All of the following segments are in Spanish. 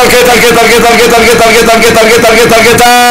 tal, qué tal, qué tal, qué tal, qué tal,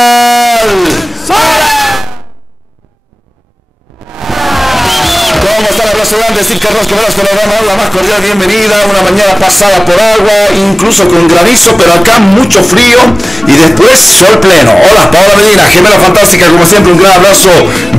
Nos dan la más cordial bienvenida. Una mañana pasada por agua, incluso con granizo, pero acá mucho frío y después sol pleno. Hola, Paola Medina, gemela fantástica, como siempre, un gran abrazo.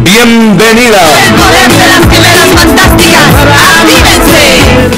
Bienvenida.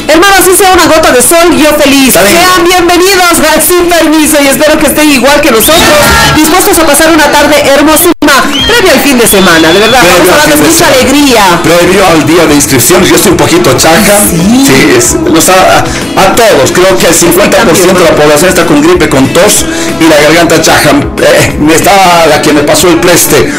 Hermanos, así sea una gota de sol, yo feliz. Sean bienvenidos, sin permiso, y espero que estén igual que nosotros, dispuestos a pasar una tarde hermosísima previa al fin de semana. De verdad, Previo de mucha semana. alegría. Previo al día de inscripción, yo estoy un poquito chaca. Sí, es- nos ha- a, a todos, creo que el 50% de la población está con gripe, con tos y la garganta chaja. Eh, me está la que me pasó el preste.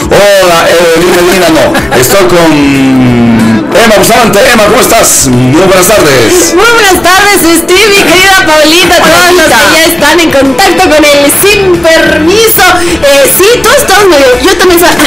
Hola, Evelyn Medina, no. Estoy con Emma Bustamante. Emma, ¿cómo estás? Muy buenas tardes. Muy buenas tardes, Stevie, querida Paulita, todos los que ya están en contacto con el sin permiso. Eh, sí, todos estamos medio. Yo también estaba.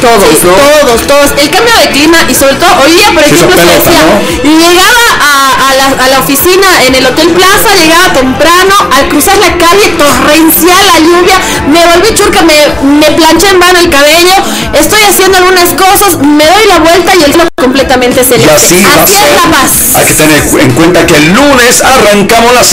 Todos, Sí, ¿no? Todos, todos. El cambio de clima y sobre todo hoy día, por ejemplo, se pelota, decía, llegaba a, a la, a la oficina en el Hotel Plaza, llegaba temprano, al cruzar la calle, torrencial la lluvia, me volví churca, me, me planché en vano el cabello, estoy haciendo algunas cosas, me doy la vuelta y el cielo completamente se Y así va Así es la paz. Hay que tener en cuenta que el lunes arrancamos las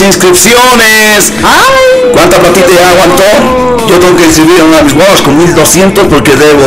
inscripciones. Ay. ¿Cuánta platita ya aguantó? Yo tengo que inscribir a una de mis bodas con 1200 porque debo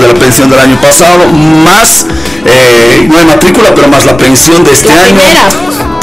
de la pensión del año pasado, más eh, no hay matrícula, pero más la pensión de este La año. primera.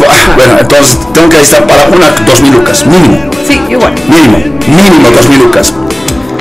Bueno, entonces tengo que estar para una 2000 lucas, mínimo, Sí, igual. mínimo, mínimo 2000 lucas.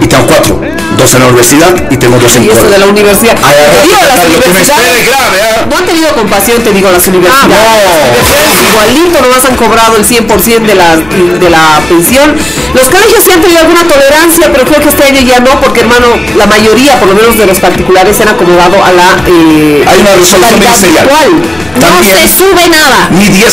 Y tengo cuatro, dos en la universidad y tengo dos en Y eso de la universidad. Ay, ay, Te digo, las universidades grave, ¿ah? no han tenido compasión, te digo, las universidades. no. Las universidades Igualito nomás han cobrado el 100% de la, de la pensión. Los colegios sí han tenido alguna tolerancia, pero creo que este año ya no, porque hermano, la mayoría, por lo menos de los particulares, se han acomodado a la eh, Hay una resolución ministerial. virtual. También No se sube nada. ni 10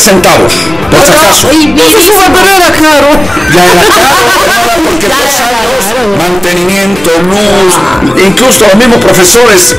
centavos, por si acaso. Y No se sube, pero era caro. Ya era caro, porque dos años, mantenimiento, luz, incluso los mismos profesores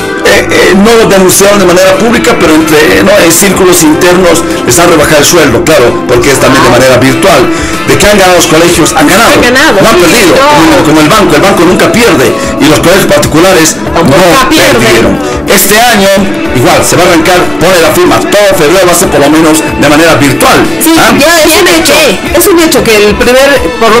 eh, eh, no lo denunciaron de manera pública, pero entre no, en círculos internos les han rebajado el sueldo, claro, porque es también de manera virtual. ¿De qué han ganado los colegios? Han ganado, Han ganado, no han sí, perdido, no. como, como el banco, el banco nunca pierde y los colegios particulares Tampoco no perdieron. Este año, igual, se va a arrancar, pone la firma, todo febrero va a ser por lo menos de manera virtual. Sí, ¿ah? ya Es un hecho, es un hecho que el primer, por lo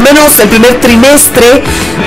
menos el primer trimestre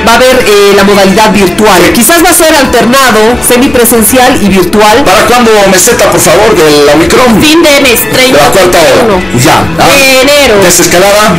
va a haber eh, la modalidad virtual. Quizás va a ser alternado, semipresencial y virtual. ¿Para cuándo meseta, por favor, del Omicron? Fin de mes, De 30 la cuarta hora. 31. Ya. ¿ah? De enero. Desescalada.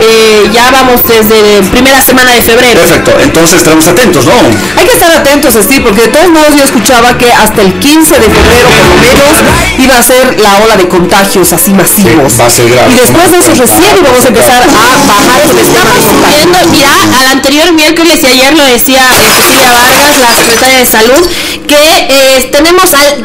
Eh, ya vamos desde primera semana de febrero. Perfecto. Entonces estaremos atentos, ¿no? Hay que estar atentos, Steve, porque de todos modos yo escuchaba que hasta el 15 de febrero, por lo menos, iba a ser la ola de contagios así masivos. Sí, va a ser grave. Y después de eso recién íbamos a empezar a bajar el Estamos viendo, mira, al anterior miércoles y ayer lo decía eh, Cecilia Vargas, la secretaria de Salud, que eh, tenemos al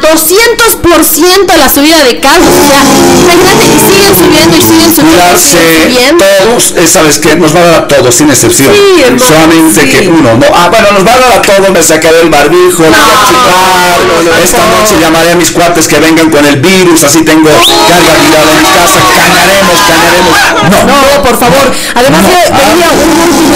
200% la subida de casos. O sea, imagínate que siguen subiendo y siguen subiendo. y siguen subiendo. Todos, eh, sabes que nos va a dar a todos sin excepción. Sí, hermano, Solamente sí. que uno, no. Ah, bueno, nos va a dar a todos, me sacaré el barbijo, voy a chupar. Esta noche llamaré a mis cuates que vengan con el virus, así tengo carga viral en mi casa, cañaremos, cañaremos. No, No, por favor. Además, veía un último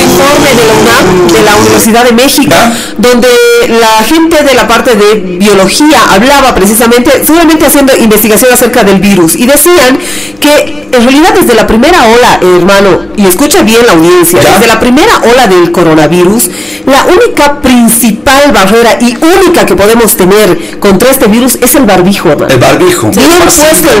informe de la UNAM, de la Universidad de México, donde la gente de la parte de biología hablaba precisamente, seguramente haciendo investigación acerca del virus, y decían que en realidad desde la primera ola, hermano, y escucha bien la audiencia, ¿Ya? desde la primera ola del coronavirus, la única principal barrera y única que podemos tener contra este virus es el barbijo, hermano. el barbijo. Bien puesto el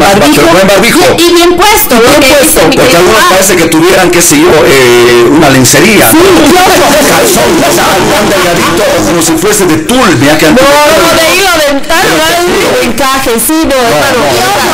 barbijo. pero buen barbijo. Y bien puesto, Bien porque puesto, Porque algunos parece que tuvieran, qué sé yo, eh, una lencería. Calzón, o sea, algo tan delgadito, o como si fuese de tul, mira que No, no, de hilo dental, juro. encaje, sí, no, hermano.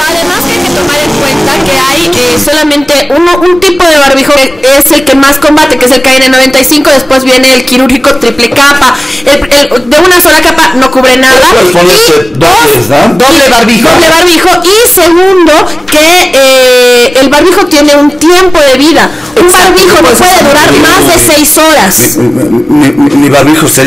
Además que tomar en cuenta que hay eh, solamente uno, un tipo de barbijo que es el que más combate, que es el KN95, después viene el quirúrgico triple capa, el, el- de una sola capa no cubre nada. Puedes ponerse y ¿no? Doble barbijo. doble barbijo y segundo que eh, el barbijo tiene un tiempo de vida. Un barbijo no puede durar más de seis horas. Mi, mi- mi barbijo se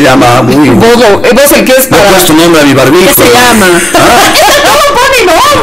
llama muy... Bodo, eh, el que es No para... puesto nombre a mi barbijo. ¿Qué se llama? ¿Ah?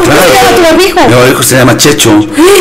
¿Cómo se llama tu barbijo? Mi barbijo se llama Checho.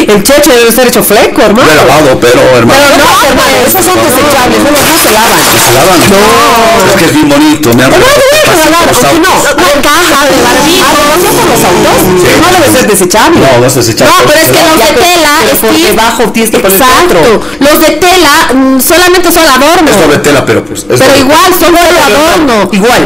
El checho debe ser hecho fleco, hermano. He lavado, pero hermano. Pero no, hermano, esos son desechables, no, no se lavan. ¿Se lavan? No. Es que es bien bonito. Me han No, no debe regalar, no. Una caja de barbijo. Ah, ¿no hacía por los autos? No debe ser desechable. No, no es desechable. No, pero es que los de tela, por debajo tienes que poner Exacto. Los de tela mm, solamente son adorno. Es doble tela, pero pues. es Pero igual, son adorno. Igual.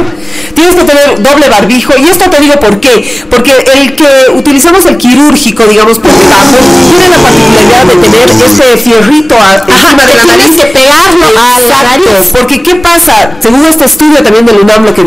Tienes que tener doble barbijo y esto te digo por qué. Porque el que utilizamos el quirúrgico, digamos, por debajo, tiene la particularidad de tener ese fierrito a- encima de la nariz. que pegarlo a la nariz. porque ¿qué pasa? Según este estudio también del UNAM lo que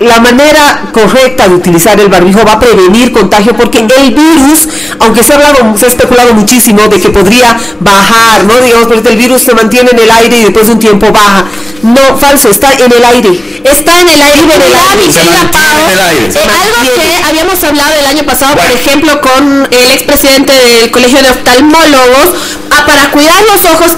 la manera correcta de utilizar el barbijo va a prevenir contagio porque el virus, aunque se ha hablado, se ha especulado muchísimo de que podría bajar, ¿no? Digamos, porque el virus se mantiene en el aire y después de un tiempo baja. No, falso, está en el aire. Está en el aire. Eh, algo que habíamos hablado el año pasado, Bueno. por ejemplo, con el expresidente del Colegio de Oftalmólogos, ah, para cuidar los ojos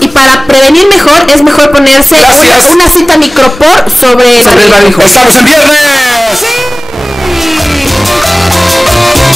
y para prevenir mejor, es mejor ponerse una, una cinta micropor sobre, Sobre el barbijo. Estamos en viernes.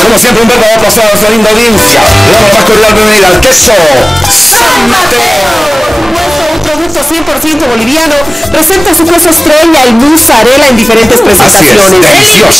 Como siempre, un verdadero placer a nuestra linda audiencia. Le damos la más cordial bienvenida al queso San Mateo. Producto 100% boliviano, presenta su queso estrella, el mozzarella en diferentes presentaciones.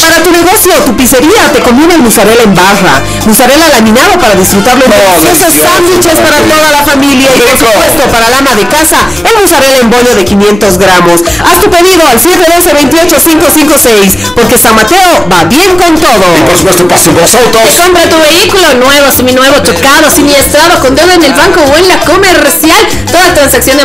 Para tu negocio tu pizzería te conviene el mozzarella en barra, mozzarella laminado para disfrutarlo en Oh, deliciosos delicioso. sándwiches para toda la familia y por supuesto para la ama de casa, el mozzarella en bollo de 500 gramos. Haz tu pedido al 712-28556 porque San Mateo va bien con todo. Y por supuesto, pasión por los autos. Compra tu vehículo nuevo, seminuevo, chocado, siniestrado, con deuda en el banco o en la comercial. Toda transacción de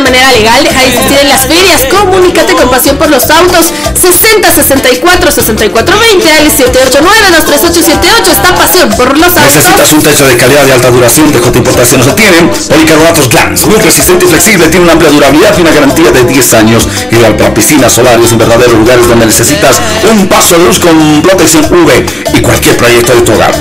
manera legal deja de existir en las ferias. Comunícate con Pasión por los Autos 60 64 64 20 al 789 23878. Está Pasión por los Autos. Necesitas un techo de calidad de alta duración, de J Importaciones lo tienen. Policarbonatos Glans, muy resistente y flexible, tiene una amplia durabilidad y una garantía de 10 años. Ideal para piscinas, solarios, en verdaderos lugares donde necesitas un paso de luz con protección UV y cualquier proyecto de tu hogar.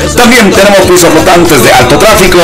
También tenemos pisos flotantes de alto tráfico.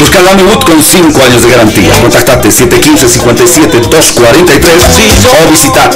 Busca la Wood con 5 años de garantía. Contáctate 715-57-243 o visita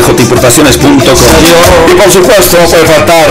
www.djimportaciones.com. Y por supuesto, no puede faltar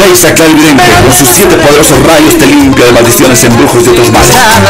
Leisa Clarividente con sus 7 poderosos rayos te limpia de maldiciones, embrujos y otros más.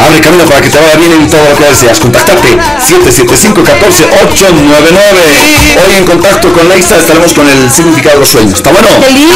Abre camino para que te vaya bien en todo lo que deseas. Contáctate 775-14-899. Hoy en contacto con Leisa estaremos con el significado de los sueños. ¿Está bueno? ¡Qué lindo!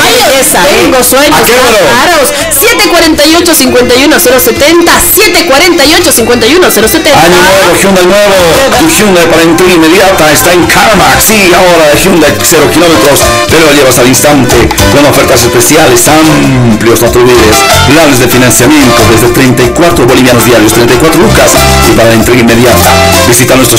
Ay, Esa. Tengo sueños ¿A qué más número? raros. 748 51 070 748 51 070 Año nuevo, Hyundai nuevo, tu Hyundai para entrega inmediata está en CarMax, sí, ahora Hyundai 0 kilómetros, te lo llevas al instante, con ofertas especiales, amplios, no te planes de financiamiento desde 34 bolivianos diarios, 34 lucas, y para la entrega inmediata, visita nuestro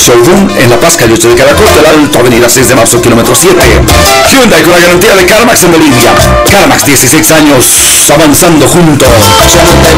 showroom en La Paz, calle 8 de Caracol, del Alto, avenida 6 de marzo, kilómetro 7, Hyundai con la garantía de CarMax en Bolivia, CarMax 16 años, avanzando juntos,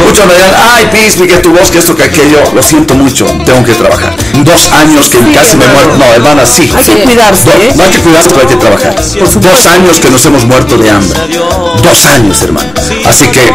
muchos me dirán, ay, Pismi, que tu voz, que esto, que aquello, lo siento mucho, tengo que trabajar. Dos años que casi me muero. No, hermana, sí. Hay que cuidarse, Do- ¿eh? no hay que cuidarse, pero hay que trabajar. Dos años que nos hemos muerto de hambre. Dos años, hermano. Así que,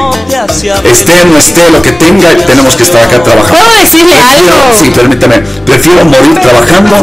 esté, no esté, lo que tenga, tenemos que estar acá trabajando. ¿Puedo decirle Prefiero- algo? Sí, permítame. Prefiero morir trabajando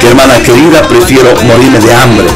que, hermana querida, prefiero morirme de hambre.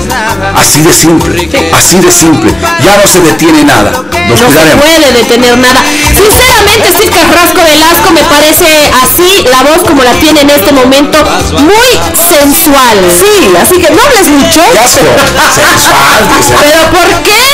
Así de simple. Así de simple. Ya no se detiene nada. Nos No se puede detener nada. Sinceramente, Steve Carrasco Velasco me parece así, la voz como la tiene en este momento, muy sensual. Sí, así que no hables mucho. Asco. Sensual. ¿Pero por qué?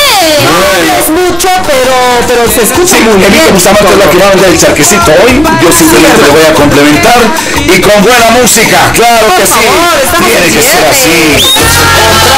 No hables mucho, pero, pero se escucha muy bien. Es la que va a vender el charquecito hoy. Yo simplemente lo voy a complementar y con buena música. Claro que sí. favor, estamos Tiene en que ser así.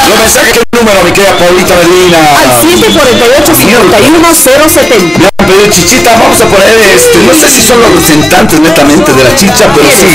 Los mensajes, ¿qué número, mi querida Paulita Medina? Al 748-51070. Me han pedido chichita, vamos a poner este, no sé si son los representantes netamente de la chicha, pero sí.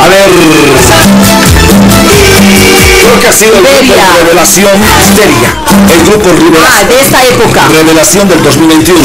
A ver. Creo que ha sido el grupo Histeria. Revelación Histeria. El grupo Ah, Revelación. de esta época. Revelación del 2021.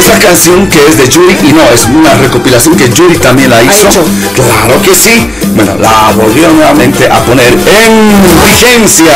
Esa canción que es de Yuri, y no, es una recopilación que Yuri también la hizo. hecho. Claro que sí. Bueno, la volvieron nuevamente a poner en vigencia.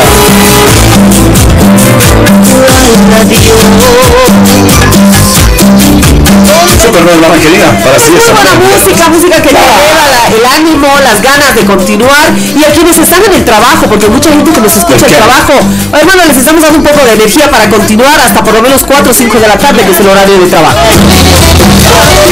Hermana querida, para Es así muy buena música, música que te eleva el ánimo, las ganas de continuar y a quienes están en el trabajo, porque mucha gente que nos escucha en el trabajo, hermano, les estamos dando un poco de energía para continuar hasta por lo menos 4 o 5 de la tarde, que es el horario de trabajo.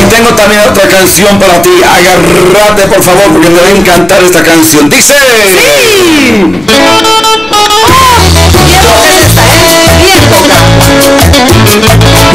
Y tengo también otra canción para ti. Agárrate, por favor, porque te va a encantar esta canción. Dice.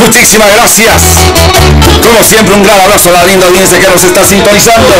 Muchísimas gracias. Como siempre, un gran abrazo a la linda audiencia que nos está sintonizando.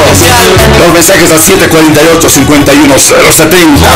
Los mensajes al 748 51070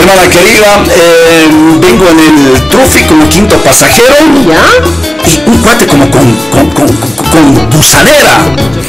Hermana querida, eh, vengo en el Trufi como quinto pasajero ¿Ya? y un cuate como con, con, con, con- con gusanera.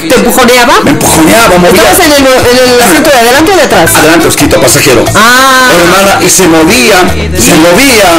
¿Te empujoneaba? Me empujoneaba, movía. ¿Estabas en el, en el asiento de adelante o de atrás? Adelante, os quito pasajero. Ah, Hermana, y se movía, se movía.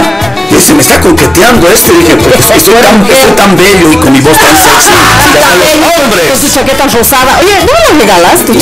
Y se me está coqueteando este. Dije, porque estoy tan, estoy tan bello y con mi voz tan sexy. con Hombre. su chaqueta rosada. Oye, ¿no me la regalaste? No,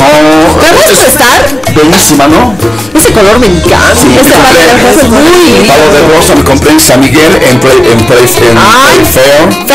¿Te vas a? Bellísima, ¿no? Ese color me encanta. Sí, este me palo de rosa es muy lindo. Palo de rosa me compré en San Miguel en Play, en Play, en Ay. Play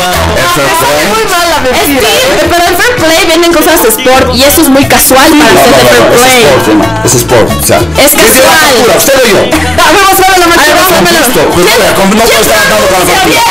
Fair. Muy mala Es mentira. que, pero en Fair Play venden cosas sport y eso es muy casual para no, de Fair es Play. es sport, o sea. Es ¿quién tiene la casual. ¿Usted o yo? A ver, vamos a ver la Con máquina. gusto, pues, no, no puedo estar dando con la factura.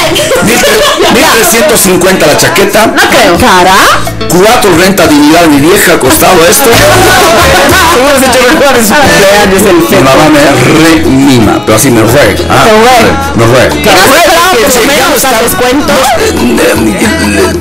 Mil tre- 1350 la chaqueta, No creo. ¿Cara? cuatro renta dignidad mi vieja ha costado esto. Hemos hecho mejor en su cumpleaños el Mi mamá me re mima, pero así me ruega. Ah, Te ruega. Me ruega. ¿No por lo menos descuento?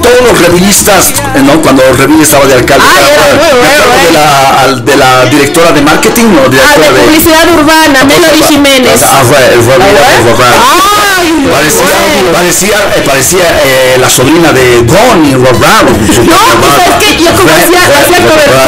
todos los revillistas, eh, ¿no? Cuando Revilla estaba de alcalde, Ah, de eh. la, al- de la directora de marketing o Ah, de publicidad urbana, Melody Jiménez. Ah, fue, Ay, Parecía, parecía, eh, parecía eh, la sobrina de Bonnie. No, pues es que yo como hacía, hacía cobertura,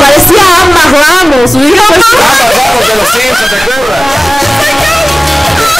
parecía Amba Ramos. Mira, Vamos de los Simpsons, ¿te acuerdas?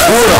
Juro.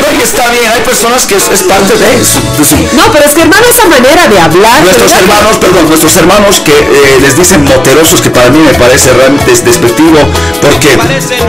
No, y está bien, hay personas que es, es parte de su, de su- No, pero es que hermano, esa manera de hablar. Nuestros ¿verdad? hermanos, perdón, nuestros hermanos que eh, les dicen moterosos, que para mí me parece realmente des- despectivo, porque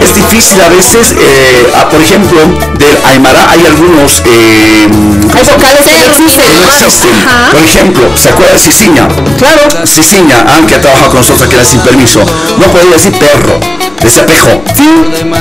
es difícil a veces, eh, a- por ejemplo, del Aymara hay algunos eh, Hay vocales que no existen, que. Ajá. Por ejemplo, ¿se acuerda de Ciciña? Claro. Ciciña, ah, que ha trabajado con nosotros aquí era sin permiso, no podía decir perro, decía pejo.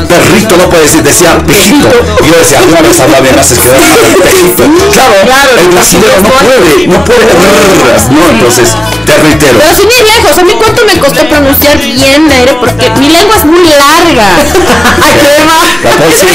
Perrito no puede decir, decía pejito. Y yo decía, no les habla bien, que pejito. Claro, Claro, el brasileño no puede, no puede, no, entonces, te reitero. Pero sin ir lejos, a mí cuánto me costó pronunciar bien la R porque mi lengua es muy larga. Ay, qué La próxima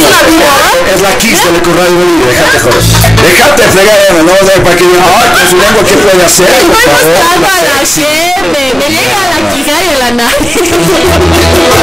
¿Es la la Kiss del Corral Bolivia, déjate joder. Déjate fregar, no sé para que digan, ay, con su lengua, ¿qué puede hacer? Por favor, a la la gente, me llega a la quijada y a la nariz.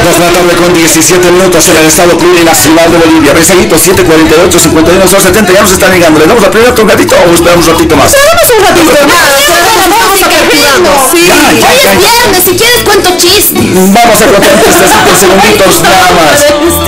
Dos de la tarde con 17 minutos en el estado plurinacional de Bolivia. Mensajitos 748 51 70 ya nos están llegando. ¿Le damos la primera tocadita o esperamos un ratito más? Vamos un ratito, aperturando. Sí. Ya, ya, Hoy es viernes, si quieres cuento chistes. Vamos a contar estos 5 segunditos nada más.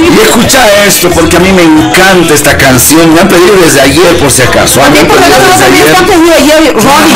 Y escucha esto porque a mí me encanta esta canción. Me han pedido desde ayer por si acaso. Me han porque pedido nosotros desde también ayer. están pedido ayer. Claro,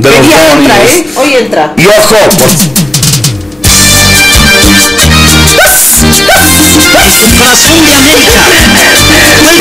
de Hoy los día entra. ¿eh? Hoy entra. Y ojo, por-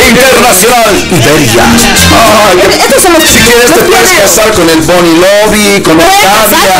Internacional Iberia. Ay, Estos son los si quieres te puedes casar con el Bonnie Lobby, con Octavia.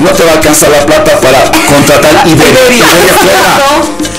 No te va a alcanzar la plata para contratar Iberia. Iberia fuera.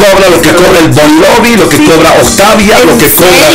Cobra lo que cobra el Bonnie Lobby, lo que cobra Octavia, lo que cobra?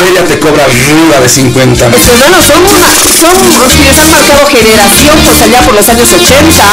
Iberia te cobra arriba de 50 mil. Es que, hermano, son, una, son quienes han marcado generación pues allá por los años 80,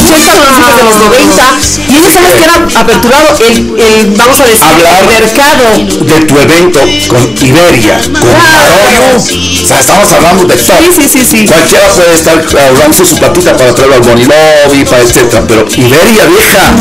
80 principios de los 90, y ellos los que han aperturado el, el vamos a decir, Hablar. el mercado. de tu evento con Iberia, con Maroyo, o sea, estamos hablando de todo. Sí, sí, sí, sí. Cualquiera puede estar ahorrándose su platita para traerlo al Bonnie Lobby, para etcétera, pero Iberia vieja,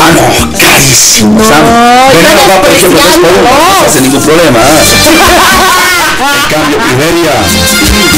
ah no, carísimo. Sea, No, veneno están va, por ejemplo, por uno, no se hace ningún problema. ¿ah? En cambio, Iberia,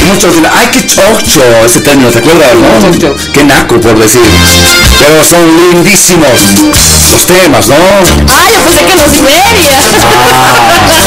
muchos dirán, ay, qué chocho ese término, ¿te acuerdas? No? Qué naco por decir. Pero son lindísimos los temas, ¿no? Ay, yo pensé que los Iberia.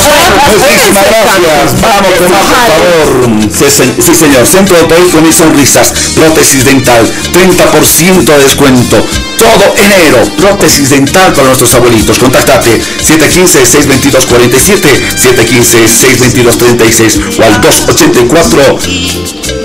Muchísimas gracias. Vamos, Tomás, por favor. Sí, señor. Centro de País con mis sonrisas. Prótesis dental. 30% de descuento. Todo enero. Prótesis dental para nuestros abuelitos. Contáctate 715-622-47, 715-622-36 o al 284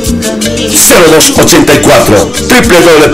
0284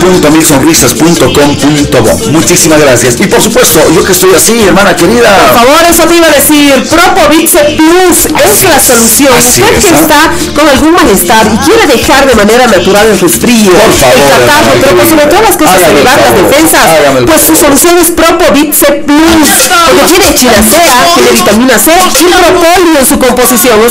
www.milsonrisas.com.bo Muchísimas gracias. Y por supuesto, yo que estoy así, hermana querida. Por favor, eso te iba a decir. Propovice Plus es la solución. Usted es, que ¿ah? está con algún malestar y quiere dejar de manera natural el resfrío, Por favor, el catarro, pero por sobre todas las cosas, elevar las defensas, pues su solución es Propovice Plus. Porque tiene chinacea, tiene vitamina C y propóleo en su composición. O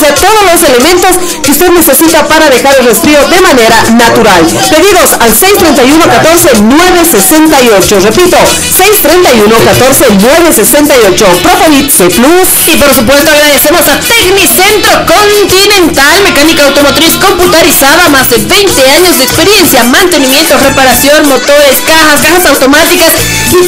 sea, todos los elementos que usted necesita para dejar el resfrío de manera natural. Pedidos al 631 14 968. Repito, 631 14 968. Propovice Plus. Y por supuesto agradecemos a Tecnicentro Continental, mecánica automotriz computarizada, más de 20 años de experiencia, mantenimiento, reparación, motores, cajas, cajas automáticas y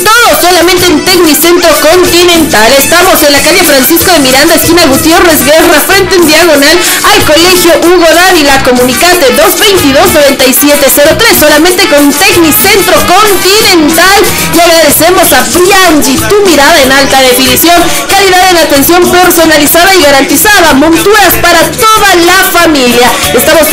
todo solamente en Tecnicentro Continental. Estamos en la calle Francisco de Miranda, esquina Gutiérrez Guerra, frente en diagonal al colegio Hugo Dávila. Comunicate 222-9703, solamente con Tecnicentro Continental. Y agradecemos a Priangi, tu mirada en alta definición, calidad en atención personalizada y garantizada, monturas para toda la familia. Estamos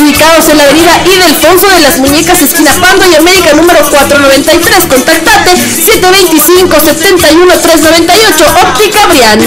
ubicados en la avenida Idelfonso de las Muñecas, esquina Pando y América número 493. Contactate 725-71-398, Óptica Briangi.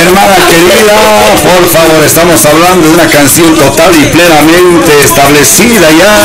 Hermana querida, por favor, estamos hablando de una canción total y plenamente establecida ya.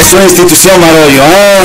Es una institución Marollo. ¿ah?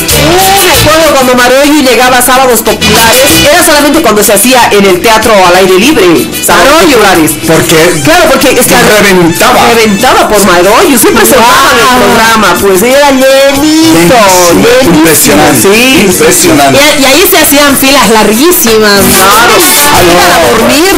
Uh, me acuerdo cuando Maroyo llegaba a sábados populares, era solamente cuando se hacía en el teatro al aire libre. Maroyo, populares. Porque Claro, porque es que Reventaba. Reventaba por Maroyo, siempre se daba en el programa, pues era llenito, llenito. impresionante, Sí, impresionante. Y, y ahí se hacían filas larguísimas. Claro, iban a dormir.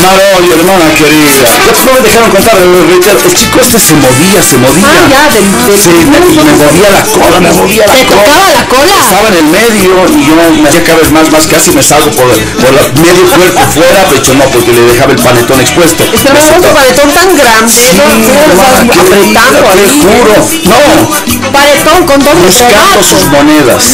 Marollo, hermana querida. Ya no me dejaron contar, el, chico este se movía, se movía. Ah, ya, del, del Sí, me, me movía la cola, me movía la ¿Te cola. La cola? Estaba en el medio y yo me hacía cada vez más, más, casi me salgo por, por la- medio cuerpo fuera, pero no, porque le dejaba el panetón expuesto. Es que no Me era un paletón tan grande, Sí, ¿no? ¿Cómo lo hermana estás querida, apretando te juro. No, Paretón con doble buscando sus monedas,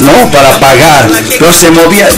¿no? Para pagar. Pero se movía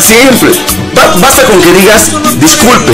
siempre. Ba- basta con que digas, disculpe.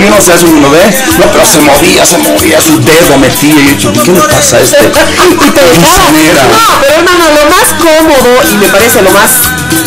Yo no sé, hace uno ve. No, pero se movía, se movía, su dedo metía. Y yo, ¿qué le pasa a este? Y te dejaba. No, pero hermano, lo más cómodo y me parece lo más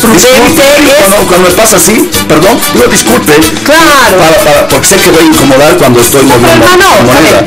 prudente es cuando, cuando me pasa así, perdón, digo disculpe. Claro. Para, para, porque sé que voy a incomodar cuando estoy moviendo a moneda. ver,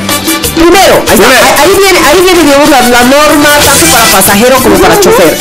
primero, ahí, está, Primero. ahí- ahí viene, ahí viene digamos, la, la norma tanto para pasajero como para chofer.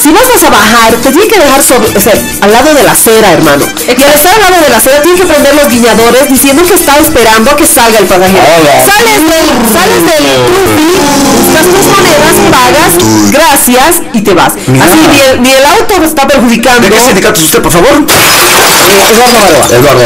Si vas a bajar, te tiene que dejar sobre, o sea, al lado de la acera, hermano. Y al estar al lado de la acera, tienes que prender los guiñadores diciendo que está esperando a que salga el pasajero. Hola. Sales del, sales del buscas tus monedas, pagas, gracias y te vas. Mira. Así ni el, ni el auto está perjudicando. ¿De qué sindicato es usted, por favor? Eduardo. Eduardo.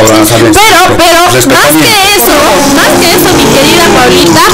Pero, pero, más que eso, más que eso, mi querida Paulita,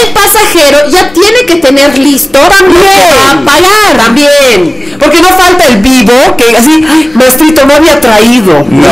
el pasajero ya tiene que tener listo También. a pagar. También. Porque no falta el vivo que así, "Ay, maestrito, no había traído. No,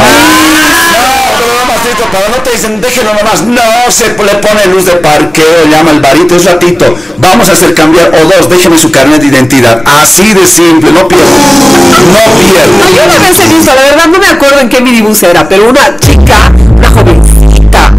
pero no, Mastrito, pero no te dicen, déjelo nomás. No, se le pone luz de parqueo, llama el varito, es ratito. Vamos a hacer cambiar, o dos, déjeme su carnet de identidad. Así de simple, no pierdo. No No, pierdo. yo una vez he visto, la verdad no me acuerdo en qué minibús era, pero una chica, una jovencita,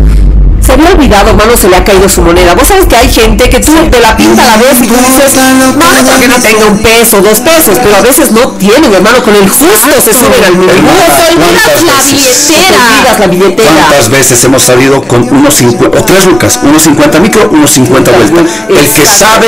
se había olvidado, hermano, se le ha caído su moneda. Vos sabes que hay gente que tú te la pinta a la vez y tú dices, no, porque no tenga un peso, dos pesos, pero a veces no tienen, hermano, con el justo se suben al Te olvidas ¿cuántas la? Te olvidas la billetera. ¿Cuántas veces hemos salido con unos 50, o tres lucas, unos 50 micro, unos 50 vuelta? El que sabe,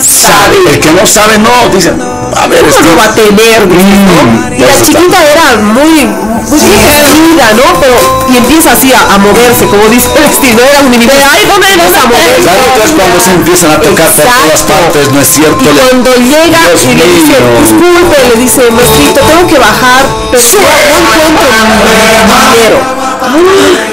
sabe. El que no sabe, no. Dicen, a ver, ¿Cómo es lo va a tener? ¿no? Mm, Y la chiquita era muy, muy divertida, ¿no? Pero, y empieza así a, a moverse, como dice el estilo, era un minibús. Ay, ¿dónde vas a moverse? Claro, entonces cuando se empiezan a tocar por todas partes, no es cierto. Y cuando llega Dios y le dice, disculpe, le dice, maestrito, tengo que bajar, pero no, no encuentro mi dinero.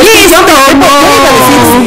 Listo,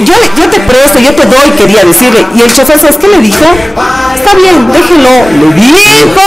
yo, yo te presto, yo te doy, quería decirle. Y el chofer, ¿sabes qué le dijo? Está bien, déjelo. Le dijo.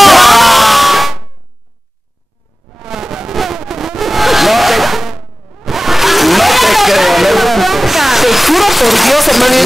No Te juro por Dios, hermano, yo he dicho, No te qué creo. noble este chofer.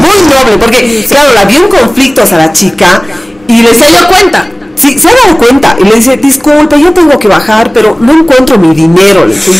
Muy noble, porque claro, la vio en conflictos a la chica y le Se dio cuenta. Sí, se ha dado cuenta y le dice, disculpe, yo tengo que bajar, pero no encuentro mi dinero. Le estoy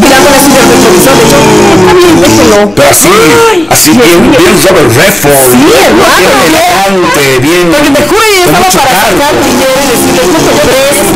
mirándole así del retrovisor, le digo, está bien, déjelo. Pero así, Ay, así bien, mío. bien Robert Redford. Sí, hermano, Bien bien. elegante, bien. Porque te juro, yo estaba para sacar dinero y decirle, yo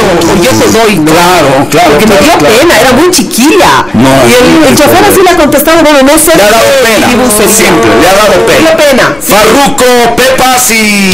o yo te doy. Claro, claro. Porque me dio claro. pena, era muy chiquilla. No, y el, el chofer así le ha contestado, bueno, no sé. Le ha dado pena. Simple, le ha dado pena. pena. Farruco, Pepas y...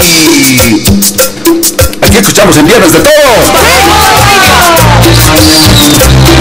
Aquí escuchamos en Viernes de Todos.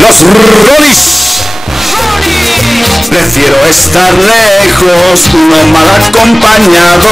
Los Rollis. Prefiero estar lejos, no mal acompañado.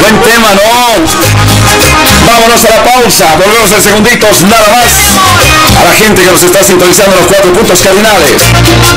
Buen tema, ¿no? Vámonos a la pausa, volvemos en segunditos, nada más. A la gente que nos está sintonizando en los cuatro puntos cardinales.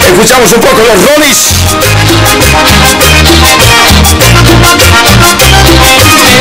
Escuchamos un poco los Rollis.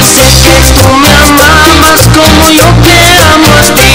Sé que tú me amabas como yo te amo a ti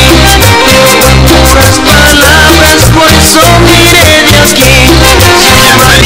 Pero puras palabras, por eso miré de aquí para no volver jamás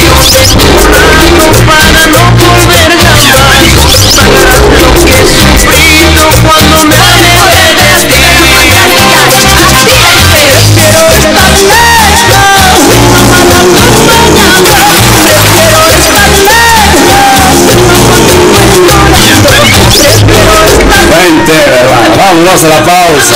Vámonos a la pausa.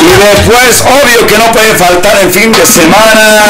Y después, obvio que no puede faltar el fin de semana.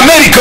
Américo.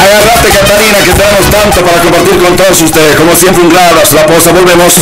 Agarrate Catalina que tenemos tanto para compartir con todos ustedes. Como siempre un gran abrazo. La pausa, volvemos.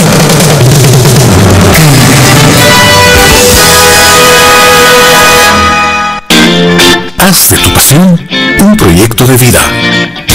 Haz de tu pasión un proyecto de vida.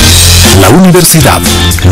La Universidad.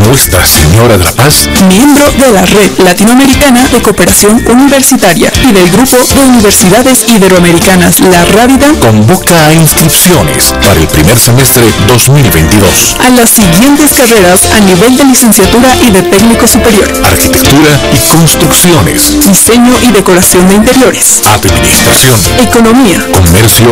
Nuestra Señora de la Paz. Miembro de la Red Latinoamericana de Cooperación Universitaria y del Grupo de Universidades Iberoamericanas La Rábida convoca a inscripciones para el primer semestre 2022. a las siguientes carreras a nivel de licenciatura y de técnico superior, Arquitectura y construcciones, diseño y decoración de interiores, administración, economía, comercio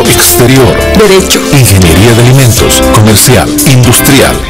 exterior, derecho, ingeniería de alimentos, comercial, industrial,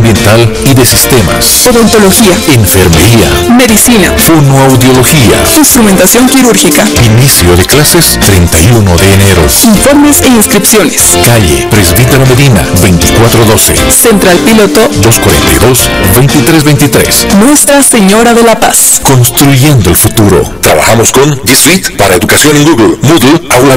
medioambiental y de sistemas, odontología, enfermería, medicina, fonoaudiología. instrumentación quirúrgica, Inicio de clases 31 de enero. informes e inscripciones. Calle Presbítero Medina 2412 Central Piloto 242-2323. Nuestra Señora de la Paz. Construyendo el futuro. Trabajamos con G Suite para educación en Google, Moodle, aula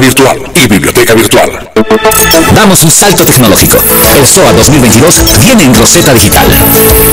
virtual y biblioteca virtual. Damos un salto tecnológico. El SOA 2022 viene en Rosetta Digital.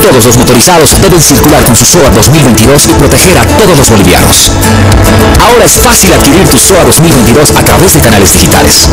Todos los motorizados deben circular con su SOA 2022 y proteger a todos los bolivianos. Ahora es fácil adquirir tu SOA 2022 a través de canales digitales.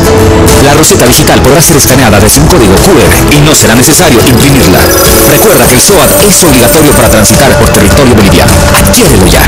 La Rosetta Digital podrá ser escaneada desde un código QR y no será necesario imprimirla. Recuerda que el SOAT es obligatorio para transitar por territorio boliviano. Adquiérelo ya.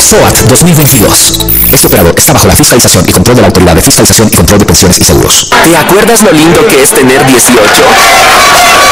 SOAT 2022. Este operador está bajo la fiscalización y control de la Autoridad de Fiscalización y Control de Pensiones y Seguros. ¿Te acuerdas lo lindo que es tener 18?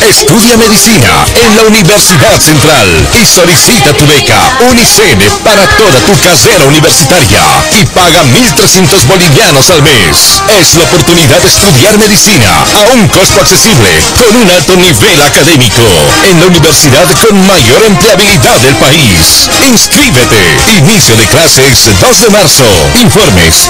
Estudia medicina en la Universidad Central y solicita tu beca Unicene para toda tu carrera universitaria y paga 1.300 bolivianos al mes. Es la oportunidad de estudiar medicina a un costo accesible con un alto nivel académico en la universidad con mayor empleabilidad del país. Inscríbete. Inicio de clases 2 de marzo. Informes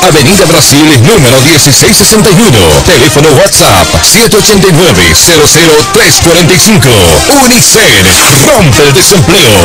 Avenida Brasil número 1661. Teléfono WhatsApp 789 00345 Unicen. Rompe el desempleo.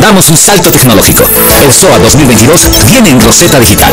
Damos un salto tecnológico. El SOA 2022 viene en Roseta Digital.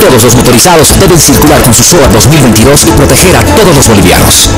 Todos los motorizados deben circular con su SOA 2022 y proteger a todos los bolivianos.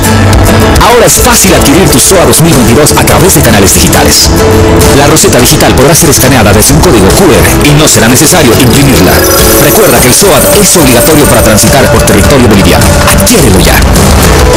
Ahora es fácil adquirir tu SOA 2022 a través de canales digitales. La Roseta Digital podrá ser escaneada desde un código QR y no será necesario imprimirla. Recuerda que el SOAT es obligatorio para transitar por territorio boliviano. Adquiérelo ya.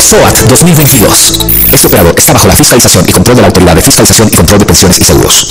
SOAT 2022. Este operado está bajo la fiscalización y control de la Autoridad de Fiscalización y Control de Pensiones y Seguros.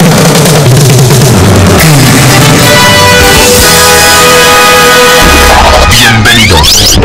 Bienvenidos.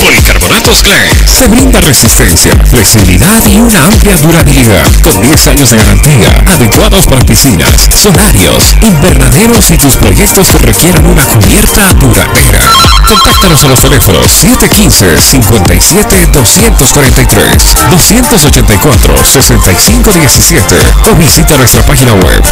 Policarbonatos Clay se brinda resistencia, flexibilidad y una amplia durabilidad con 10 años de garantía, adecuados para piscinas, solarios, invernaderos y tus proyectos que requieran una cubierta duradera. Contáctanos a los teléfonos 715-57-243, 284-6517 o visita nuestra página web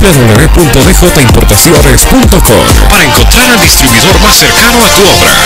www.djimportaciones.com para encontrar al distribuidor más cercano a tu obra.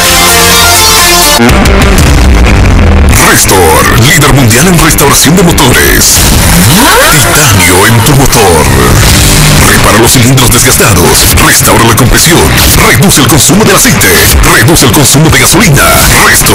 Restor, líder mundial en restauración de motores. Titanio en tu motor. Repara los cilindros desgastados. Restaura la compresión. Reduce el consumo de aceite. Reduce el consumo de gasolina. Restor.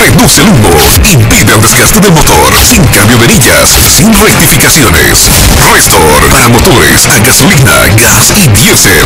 Reduce el humo. Impide el desgaste del motor. Sin cambio de anillas. Sin rectificaciones. Restor. Para motores a gasolina, gas y diésel.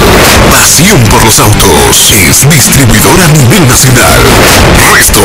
Pasión por los autos. Es distribuidor a nivel nacional. Restor.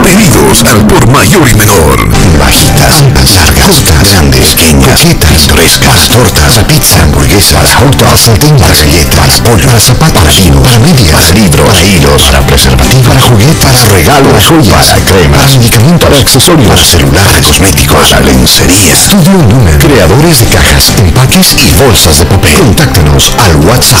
Pedidos al por mayor y menor. Bajitas, largas, grandes, pequeñas, frescas, tortas, pizza, hamburguesas, hot dogs, salteñas, galletas, pollo, zapatos, vino, para medias, libros, hilos, para preservativos, para juguetes, para regalos, para joyas, para cremas, para medicamentos, para accesorios, para celular, para cosméticos, para lencería. Estudio Numen, creadores de cajas, empaques y bolsas de papel. Contáctanos al WhatsApp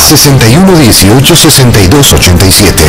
61 18 62 87.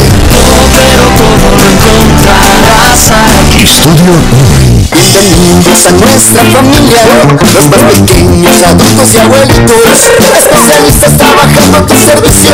Estudio Numen. Bienvenidos a nuestra familia, los más pequeños, adultos y abuelitos, especialistas trabajando a tu servicio,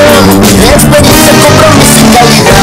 experiencia, compromiso y calidad.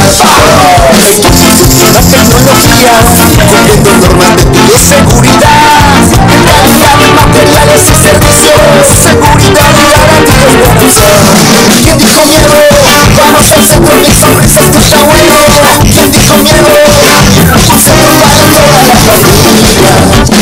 La tecnología, cumpliendo normas de bioseguridad,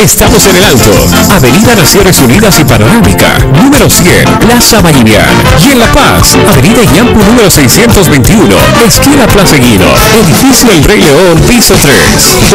Estamos en el Alto, Avenida Naciones Unidas y Panorámica, número 100, Plaza Bolivian. Y en La Paz, Avenida Yampu número 621, esquina Plaza Guido, edificio El Rey León, piso 3.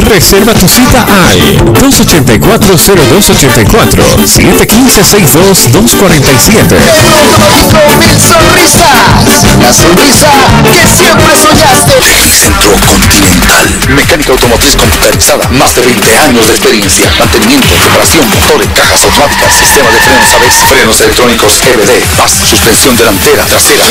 Reserva tu cita al 284-0284, 715-62-247. Tecnológico Mil Sonrisas, la sonrisa que siempre soñaste. Centro Continental. Mecánica automotriz computarizada. Más de 20 años de experiencia. Mantenimiento, reparación, motores, cajas automáticas, sistema de frenos ABS, frenos electrónicos EBD, PAS, suspensión delantera, trasera,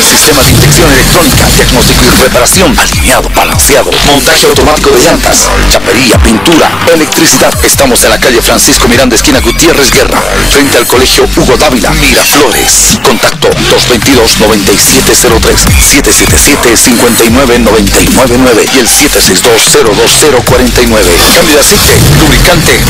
sistema de inyección electrónica, diagnóstico y reparación, alineado, balanceado, montaje automático de llantas, chapería, pintura, electricidad. Estamos en la calle Francisco Miranda, esquina Gutiérrez Guerra, frente al colegio Hugo Dávila, Miraflores. Contacto 222-9703, 777-59999 y el 762-02049. Cambio de aceite, lubricante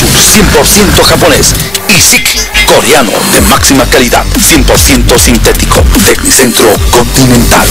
Mitasu, 100% japonés. Y SIC, coreano, de máxima calidad, 100% sintético. Tecnicentro Continental.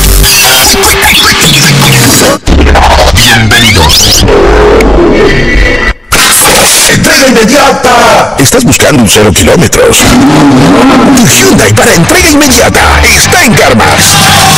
Bienvenidos. ¡Entrega inmediata! ¿Estás buscando un cero kilómetros? Tu Hyundai para entrega inmediata está en Carmax.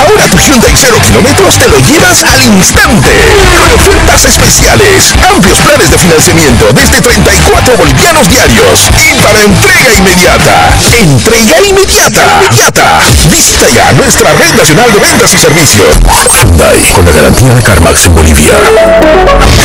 Ahora tu Hyundai cero kilómetros te lo llevas al instante. Con ofertas especiales, amplios planes de financiamiento desde 34 bolivianos diarios. Y para entrega inmediata. Entrega inmediata. Inmediata. Visita ya nuestra red nacional de ventas y servicios. Hyundai, con la garantía de Carmax en Bolivia.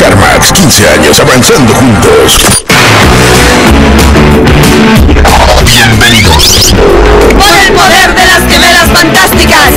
Carmax, 15 años avanzando juntos. Bienvenidos. Por el poder de las gemelas fantásticas,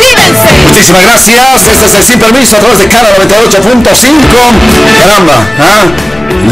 ¡actívense! Muchísimas gracias. Este es el Sin Permiso a través de Cara 98.5. Caramba, ¿ah?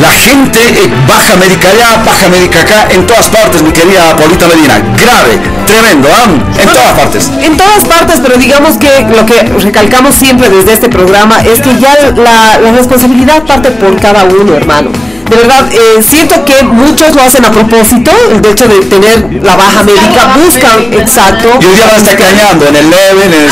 La gente eh, baja América allá, baja América acá, en todas partes, mi querida Paulita Medina. Grave, tremendo, ¿ah? En todas partes. En todas partes, pero digamos que lo que recalcamos siempre desde este programa es que ya la, la responsabilidad parte por cada uno, hermano. De verdad, eh, siento que muchos lo hacen a propósito, el hecho de tener la baja médica, buscan, exacto. Y hoy día van a estar cañando en el Leven, en el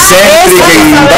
Centric,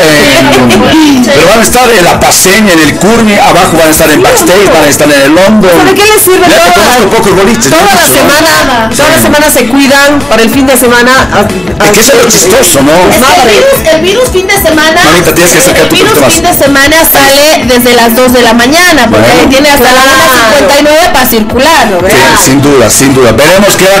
en, en- pero van a estar en la Paseña, en el Curmi, abajo van a estar en Backstage, van a estar en el London. ¿Sabe qué les sirve Ya toda pocos boliches. toda la semana? Toda la semana se cuidan para el fin de semana. a- a- Es que eso es lo chistoso, ¿no? Es que el virus, el virus fin de semana. Mamita, tienes que sacar el tu virus fin de semana sale desde las 2 de la mañana, porque Bueno. tiene hasta la Claro. 1.59 para circular, ¿no? Sí, sin duda, sin duda. Veremos qué va a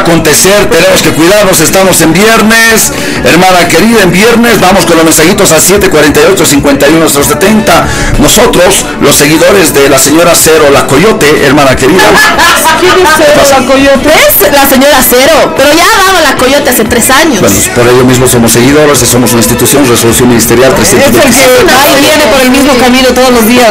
acontecer, tenemos que cuidarnos, estamos en viernes, hermana querida, en viernes, vamos con los mensajitos al 748 51 70 Nosotros, los seguidores de la señora Cero, la Coyote, hermana querida, ¿Quién es Cero, la coyote? Es la señora Cero, pero ya ha dado la coyote hace tres años. bueno, por ello mismo somos seguidores, somos una institución, resolución ministerial Es el 325. que viene por el mismo camino todos los días,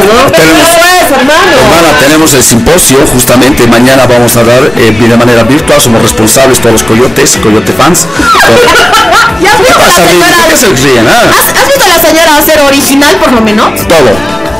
¿no? Tenemos- ¿Cómo es, hermano? Hermana, tenemos el simposio, justamente mañana vamos a dar eh, de manera virtual, somos responsables todos los coyotes, coyote fans. ¿Ya has visto ¿Qué la señora? ¿Por qué se ríen, ah? ¿Has, visto la señora Cero original por lo menos? todo,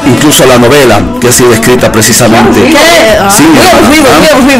incluso la novela que ha sido escrita precisamente. ¿Qué? Sí.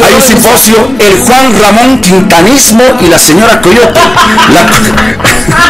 Hay un simposio, el Juan Ramón Quintanismo y la señora Coyote. La-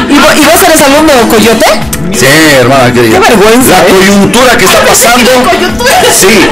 ¿Y, vo- y vos eres alumno coyote? Sí, hermana querida. Qué vergüenza, La ¿eh? coyuntura que está pasando. Sí,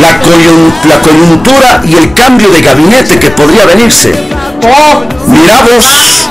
la, coyun- la coyuntura y el cambio de gabinete que podría venirse. Mira vos,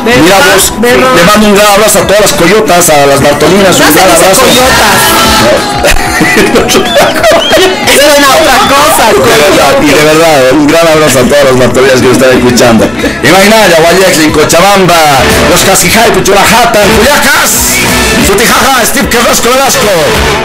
mira. Le mando un gran abrazo a todas las coyotas, a las Bartolinas, no un gran abrazo. Eso es otra cosa, De verdad, y de verdad, un gran abrazo a todas las Bartolinas que nos están escuchando. Imaginaya, Guayaquil, Cochabamba, los Casijay, Puchurajata, Cuyacas, Sutijaja, Steve Carrasco Velasco,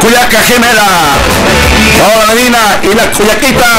Cuyaca Gemela, Paola Medina y la Cuyaquita.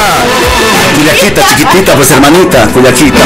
Cuyaquita, chiquitita, pues hermanita, Cuyaquita.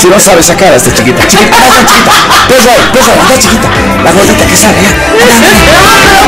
Si no sabes sacar a esta chiquita, chiquita, anda, chiquita. Peso, peso, anda chiquita. La gordita que sale, ya.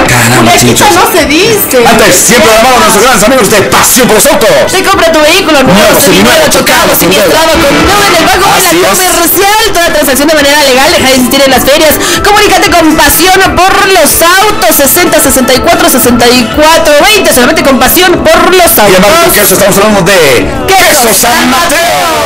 Caramba, Chiquita chichos. no se dice. Antes, siempre la mano a nuestros grandes amigos de Pasión por los Autos. Se compra tu vehículo nuevo, Nuevo, seminuevo, chocado, siniestrado, con nuevo en el banco de la comercial. Toda transacción de manera legal, deja de existir en las ferias. Comunícate con pasión por los autos. 60 64 64 20. Solamente con pasión por los Y además autos. estamos hablando de Queso San Mateo.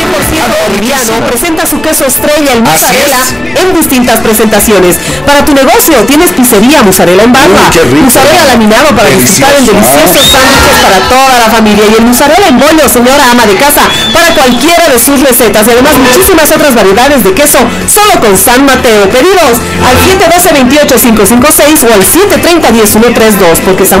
100% boliviano presenta su queso estrella, el mozzarella, es. en distintas presentaciones. Para tu negocio tienes pizzería mozzarella en barra, mozzarella laminado para disfrutar en Delicioso. deliciosos sándwiches para toda la familia y el mozzarella en bollo, señora ama de casa, para cualquiera de sus recetas y además muchísimas otras variedades de queso solo con San Mateo. Pedidos al 712-28556 o al 730-10132 porque San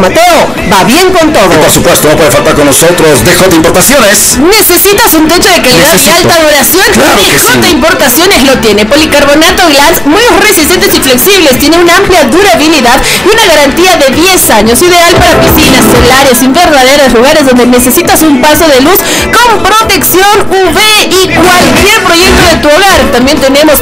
Mateo va bien con todo. Por supuesto, no puede faltar con nosotros DJ Importaciones. ¿Necesitas un techo de calidad Alta duración? Claro sí. Importaciones lo tiene. Policarbonato Glass, muy resistentes y flexibles. Tiene una amplia durabilidad y una garantía de 10 años. Ideal para piscinas, solares, invernaderos, lugares donde necesitas un paso de luz con protección UV y cualquier proyecto de tu hogar. También tenemos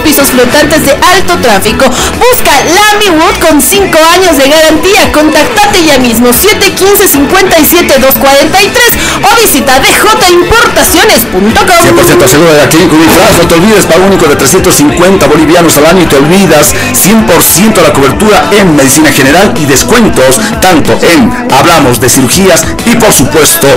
pisos flotantes de alto tráfico. Busca Lamy Wood con 5 años de garantía. Contactate ya mismo 715 57 243 o visita djimportaciones.com. 100% seguro de la clínica Unifras, no te olvides, pago único de 350 bolivianos al año y te olvidas 100% la cobertura en medicina general y descuentos tanto en, hablamos de cirugías y por supuesto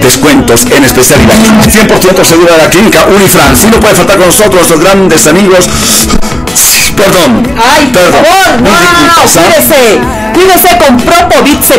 descuentos en especialidad. 100% seguro de la clínica Unifran, si no puede faltar con nosotros nuestros grandes amigos, perdón, Ay, por perdón, favor, no, no, no, cuídese, cuídese con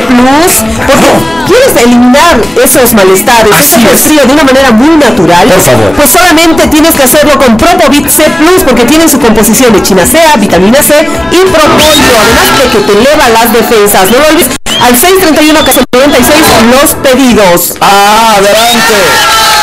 Plus, porque quieres eliminar esos malestares, Así ese es. frío de una manera muy natural. Por favor. Pues solamente tienes que hacerlo con Propovit C Plus, porque tiene su composición de chinacea, vitamina C y propóleo, además de que te eleva las defensas. No lo olvides, al 631 96 los pedidos. Ah, adelante.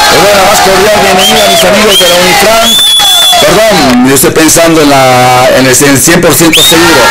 Pues bueno, más cordial bienvenida a mis amigos de la Unifran. Perdón, yo estoy pensando en la en el 100% seguro.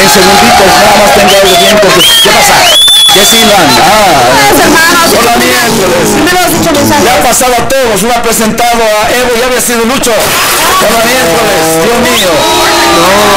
En segunditos nada más tengo algo bien porque ¿qué pasa? ¿Qué silban? Ah, hola miércoles. Ya ha pasado a todos, uno ha presentado a Evo y había sido Lucho. Hola miércoles, Dios mío. No.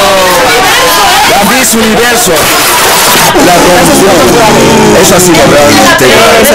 La Miss Universo. La corrupción. Eso ha sido realmente.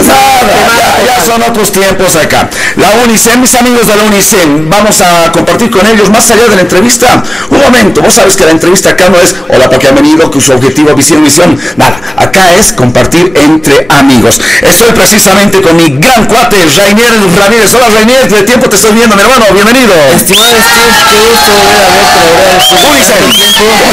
Nada, ya, ya son otros tiempos acá. La UNICEN, mis amigos de la UNICEN, vamos a compartir con ellos más allá de la entrevista. Un momento, vos sabes que la entrevista acá no es hola para que han venido, que su objetivo, visión, misión. Nada, acá es compartir entre amigos. Estoy precisamente con mi gran cuate, Rainier Ramírez. Hola Rainier, de tiempo te estoy viendo, mi hermano, bienvenido. Estimado Steve, qué gusto volver a verte, la verdad, después de UNICEN, tanto tiempo. ¿cómo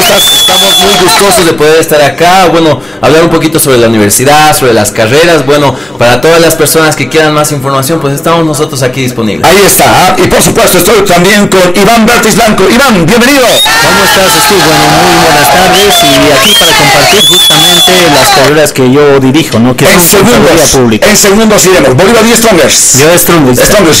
estás? Estamos muy gustosos de poder estar acá, bueno, hablar un poquito sobre la universidad, sobre las carreras, bueno, para todas las personas que quieran más información, pues estamos nosotros aquí disponibles. Ahí está, ah, y por supuesto estoy también con Iván Bertis Blanco. Iván, bienvenido. ¿Cómo estás, Steve? Bueno, muy buenas tardes y aquí para compartir justamente las carreras que yo dirijo, ¿no? Que En segundos, Pública. en segundos iremos. Bolívar y Strongers. Yo Strong, Strongers,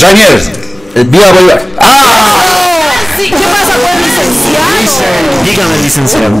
Rainier. Viva Bolívar. ¡Ah! Sí, ¿Qué pasa con el licenciado? Dígame, licenciado.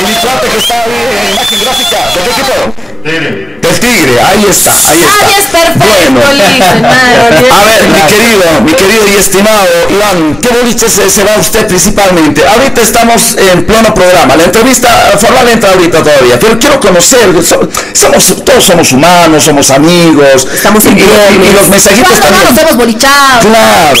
Y mi cuate que está ahí en imagen gráfica, ¿de qué equipo? Del Tigre, ahí está, ahí está. Ay, es perfecto, Bueno. licenciado. A ver, mi querido, mi estimado Iván, ¿qué boliche se, se va usted principalmente? Ahorita estamos en pleno programa, la entrevista formal entra ahorita todavía, pero quiero conocer, so- somos, todos somos humanos, somos amigos, Estamos y, en y- y los mensajitos ¿Cuándo no nos también. hemos bolichado? Claro,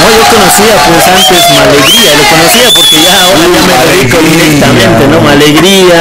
No, yo conocía pues antes Malegría, lo conocía porque ya ahora ya me dedico directamente, ¿no? Malegría,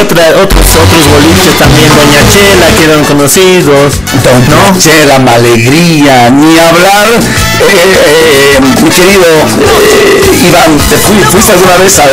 otra, otros, otros boliches también, Doña Chela, que eran conocidos, ¿no? Chela, alegría, ni hablar, eh, eh, mi querido eh, Iván, ¿te fui- fuiste alguna vez al,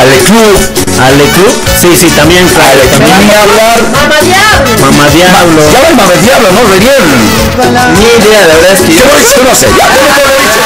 al club? Ale Club, sí, sí, también, claro, también. Ni hablar, Mamá diablo. Mamá Diablo, ya va el mame diablo, ¿no? Renier. ni idea, la verdad es que ¿Qué boliche conoce? Ya, ¿cómo te lo he dicho?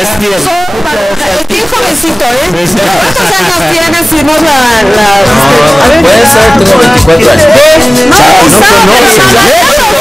es bien. Es bien jovencito, ¿eh? ¿Cuántos años tienes si no la... la No, a ver, puede ser, tengo 24 años. No, Ah, no, no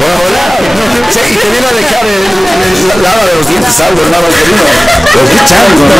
no, Sí, y te viene a dejar el, el- la lava de los dientes algo, hermano querido. Pero qué chango, ¿no?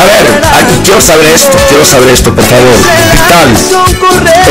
A ver, aquí quiero esto, quiero saber esto, por favor.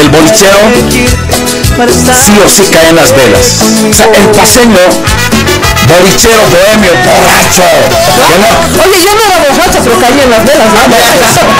El bolichero sí o sí cae en las velas. O sea, el paseño, bolichero, bohemio, borracho. que no- Oye, yo no era borracha, pero caí en las velas, ¿no?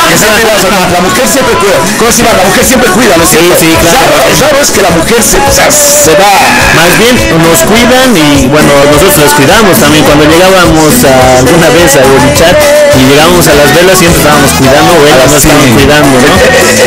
que siempre iba a- la mujer siempre cuida. ¿Cómo se llama? La mujer siempre cuida, ¿no es Sí, cierto? sí, claro. Raro, raro es que la mujer se, o sea, se va. Más bien nos cuidan y bueno, nosotros los cuidamos también. Cuando llegábamos a alguna vez a bolichar y llegábamos a las velas siempre estábamos cuidando o ellas nos sí. estaban cuidando, ¿no?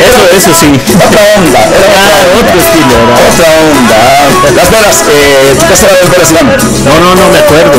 Eso, eso sí. Otra onda, era otra Ah, onda. otro estilo, ¿verdad? Otra onda. Las velas, eh, ¿tú las velas, Iván? No, no, no me acuerdo.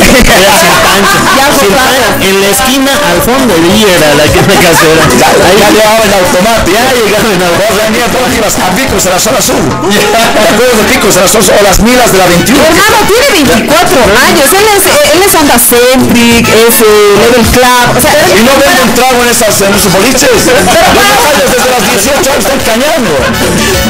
Era. En la esquina al fondo de ahí era la que me casera. Ya, Ahí ya en automático. ya llegaba en auto. Vos venías, tú ibas a Picos la zona sur. ¿Te acuerdas de Picos la zona? O las milas de la 21. Hermano, tiene 24 años, él es, él es Onda Centric, es eh, Level Club, o sea, Y no venden un trago en, esas, en esos boliches. Los desde las 18 años están cañando.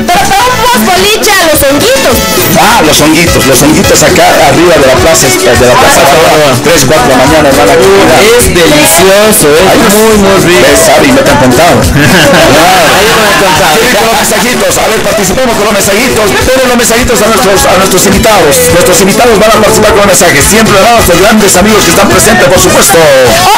Pero para un boliche a los honguitos. Ah, los honguitos, los honguitos acá arriba de la plaza, de la plaza Toda, 3, 4 de la mañana, hermana. Es delicioso, es muy, muy rico. ¿Ves, Ari? Me te han contado. Ahí me han contado. Tienen con los mensajitos, a ver, participemos con los mensajitos, todos los mensajitos a nuestros, a nuestros invitados. Nuestros invitados van a participar con los mensajes. Siempre a nuestros grandes amigos que están presentes, por supuesto.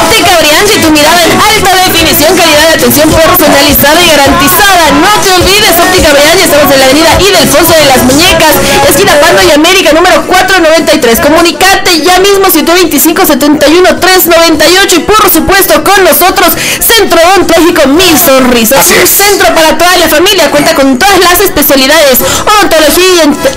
Óptica Brianchi, tu mirada en alta definición, calidad de atención personalizada y garantizada. No te olvides, Óptica Brianchi, estamos en la avenida Ildefonso de las Muñecas, esquina Pando y América, número 493. Comunicate ya mismo 725 71 398 y por supuesto con nosotros, Centro Odontológico Mil Sonrisas. Así Un es. centro para toda la familia, cuenta con todas las especialidades, odontología int-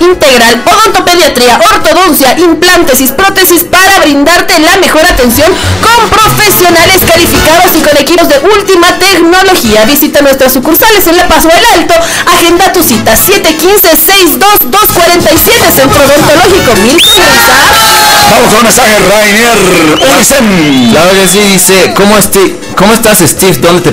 integral, odontopediatría, ortodoncia, implantes y prótesis para brindarte la mejor atención con profesionales calificados y con equipos de última tecnología. Visita nuestras sucursales en La Paso del Alto, agenda tu cita 715-62247 Centro Odontológico Mil Sonrisas. Vamos con un mensaje, Rainier Unicen. Claro que sí, dice, ¿cómo, esti- ¿cómo estás Steve? ¿Dónde te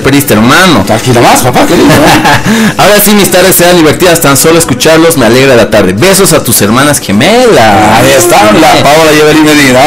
perdiste, hermano? Aquí nomás, papá, querido. Ahora sí, mis tardes serán divertidas, tan solo escucharlos me alegra la tarde. Besos a tus hermanas gemelas. Ahí está, la Paola y Evelyn Medina.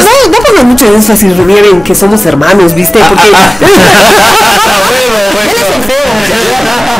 no, no, pongas mucho énfasis, Renier, en que somos hermanos, ¿viste? Porque...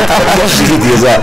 O sea,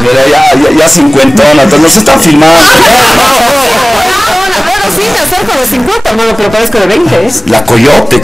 mira, ya, ya, ya cincuentona, entonces nos están filmando. Bueno, sí, me acerco a los 50, hermano, pero parezco de 20, ¿eh? La coyote.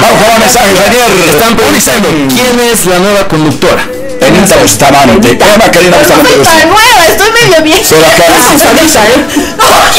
Vamos con los mensajes, Daniel. Están preguntando, ¿quién es la nueva conductora? Benita Bustamante. Emma Karina Bustamante. Soy tan nueva, estoy medio bien. Solo acá.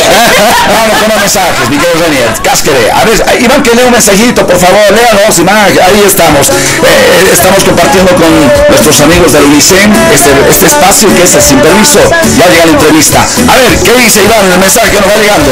Vamos con los mensajes, mi querido Daniel. Cásquere. A ver, Iván, que lea un mensajito, por favor. Léanos, Iván. Ahí estamos. Eh, estamos compartiendo con nuestros amigos del UNICEN este, este espacio que es el sin permiso. Ya llega la entrevista. A ver, ¿qué dice Iván en el mensaje que nos va llegando?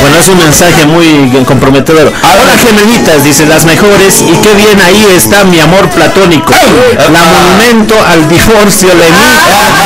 Bueno, es un mensaje muy comprometedor. Hola gemelitas, dice las mejores y qué bien ahí está mi amor platónico. La monumento al divorcio de mí.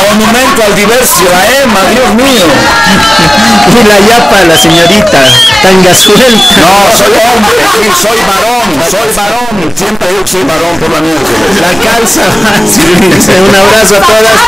Monumento al divorcio, la Emma, Dios mío. Y la yapa, la señorita, tan gasuelta. No, soy hombre, sí, soy varón, soy varón. Siempre digo que soy varón por la miércoles. La calza fácil, un abrazo a todas,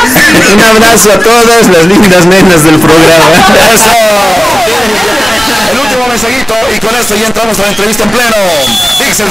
un abrazo a todas las lindas nenas del programa. Eso. El último mensajito y con esto ya entramos a la entrevista en pleno. Dice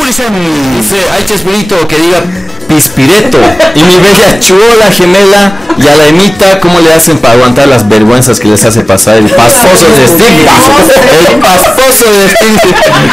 Ulicen. Dice, hay chespirito que diga pispireto. Y mi bella chuola gemela y a la emita, ¿cómo le hacen para aguantar las vergüenzas que les hace pasar el pastoso de Steve? El pastoso de.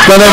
Cuando,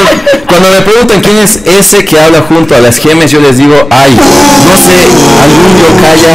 cuando me preguntan quién es ese que habla junto a las gemes, yo les digo, ay, no sé, algún yocaya.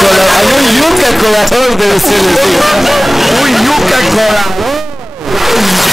Cola- Algún yuca corazón debe ser, digo. Uy, yuca corazón.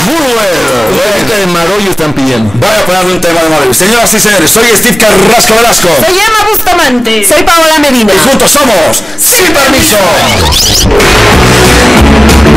Muy bueno. De Marollo están pidiendo. Voy a ponerle un tema de Mario. Señoras y señores, soy Steve Carrasco Velasco. Se llama Bustamante. Soy Paola Medina. Y juntos somos Sin Permiso.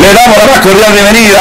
Le damos la más cordial bienvenida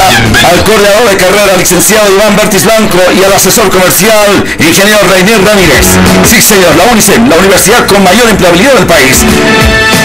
al coordinador de carrera, licenciado Iván Bertis Blanco, y al asesor comercial, ingeniero Reinier Ramírez. Sí, señor, la UNICEF, la universidad con mayor empleabilidad del país.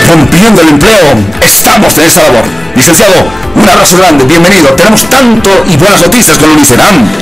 Rompiendo el empleo, estamos en esa labor. Licenciado, un abrazo grande, bienvenido. Tenemos tanto y buenas noticias con UNICEF.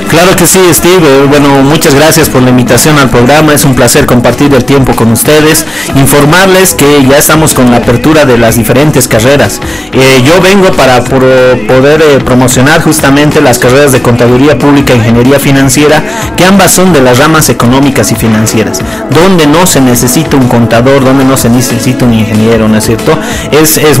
Claro que sí, Steve. Eh, Bueno, muchas gracias por la invitación al programa. Es un placer compartir el tiempo con ustedes. Informarles que ya estamos con la apertura de las diferentes carreras. Eh, yo vengo para poder eh, promocionar justamente las carreras de Contaduría Pública e Ingeniería Financiera, que ambas son de las ramas económicas y financieras, donde no se necesita un contador, donde no se necesita un ingeniero, ¿no es cierto? Es, es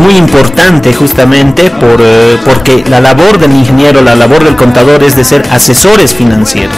muy importante justamente por, eh, porque la labor del ingeniero, la labor del contador es de ser asesores financieros.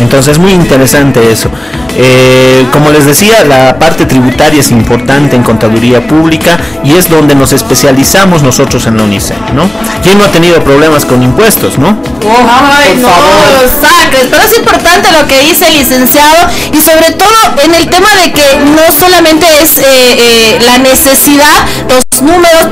Entonces es muy interesante eso. Eh, como les decía, la parte tributaria es importante en contaduría pública y es donde nos especializamos nosotros en la UNICEF, ¿no? ¿Quién no ha tenido problemas con impuestos, no? Ay, no, lo saques. Pero es importante lo que dice el licenciado y sobre todo en el tema de que no solamente es eh, eh, la necesidad,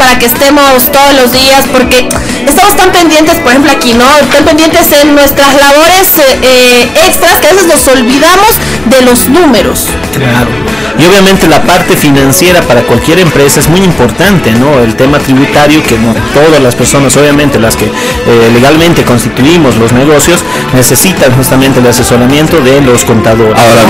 para que estemos todos los días, porque estamos tan pendientes, por ejemplo aquí, ¿no? Tan pendientes en nuestras labores eh, eh, extras que a veces nos olvidamos de los números. Claro. Y obviamente la parte financiera para cualquier empresa es muy importante, ¿no? El tema tributario que no todas las personas, obviamente las que eh, legalmente constituimos los negocios, necesitan justamente el asesoramiento de los contadores. Ahora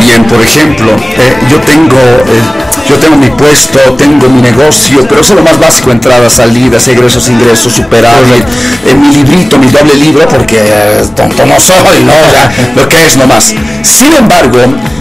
bien, por ejemplo, eh, yo tengo eh, yo tengo mi puesto, tengo mi negocio, pero eso es lo más básico, entradas, salidas, egresos, ingresos, superávit, eh, mi librito, mi doble libro, porque eh, tonto no soy, ¿no? O sea, lo que es nomás. Sin embargo,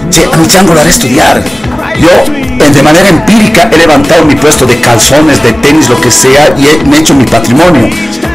che, a estudiar. Yo, de manera empírica, he levantado mi puesto de calzones, de tenis, lo que sea, y he, me he hecho mi patrimonio.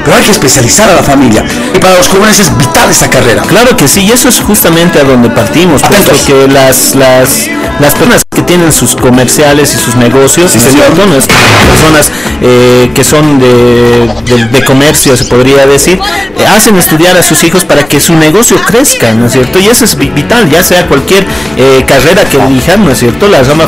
Pero hay que especializar a la familia. Y para los jóvenes es vital esta carrera. Claro que sí, y eso es justamente a donde partimos, puesto que las, las, las personas tienen sus comerciales y sus negocios, Sí, ¿no es señor. cierto? No es- personas eh, que son de, de- de comercio, se podría decir, eh, hacen estudiar a sus hijos para que su negocio crezca, ¿no es cierto? Y eso es vi- vital, ya sea cualquier eh, carrera que elijan, ¿no es cierto? La rama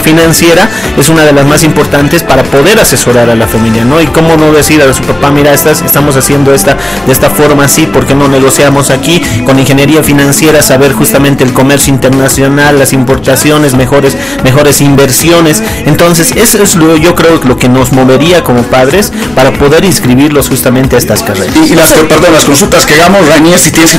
financiera es una de las más importantes para poder asesorar a la familia, ¿no? Y cómo no decir a su papá, mira, estas, estamos haciendo esta de esta forma así, ¿por qué no negociamos aquí con ingeniería financiera, saber justamente el comercio internacional, las importaciones, mejores, mejores inversiones? Entonces, eso es lo, yo creo que lo que nos movería como padres para poder inscribirlos justamente a estas carreras. Y, y las, perdón, las consultas que hagamos, Rainier, si tienes que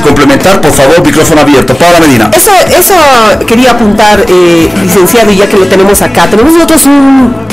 complementar, por favor, micrófono abierto. Paola Medina. Eso, eso quería apuntar, eh, licenciado, y ya que lo tenemos acá. Tenemos nosotros un,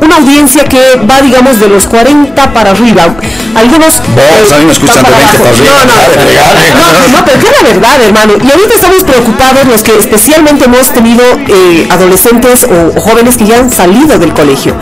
una audiencia que va, digamos, de los 40 para arriba. Algunos... Vos, a mí me escuchan de 20 para arriba. No, no, no, no, pero que es la verdad, hermano. Y ahorita estamos preocupados los que especialmente hemos tenido eh, adolescentes o, o jóvenes que ya han salido del colegio.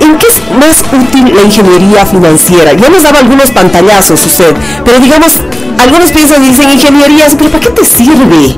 ¿En qué es más útil la ingeniería financiera? Ya nos daba algunos pantallazos usted, pero digamos, algunos piensan y dicen ingenierías, pero ¿para qué te sirve?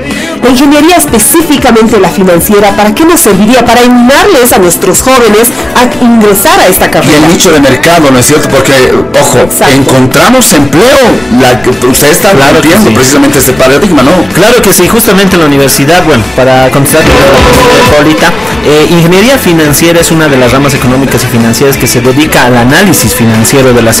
La ingeniería específicamente la financiera, ¿para qué nos serviría? Para animarles a nuestros jóvenes a ingresar a esta Y carrera. el nicho de mercado, ¿no es cierto? Porque, ojo, Exacto. encontramos empleo. La que usted está Claro sí. precisamente este paradigma, ¿no? Claro que sí, justamente en la universidad, bueno, para contestar a Paulita, eh, ingeniería financiera es una de las ramas económicas y financieras que se dedica al análisis financiero de las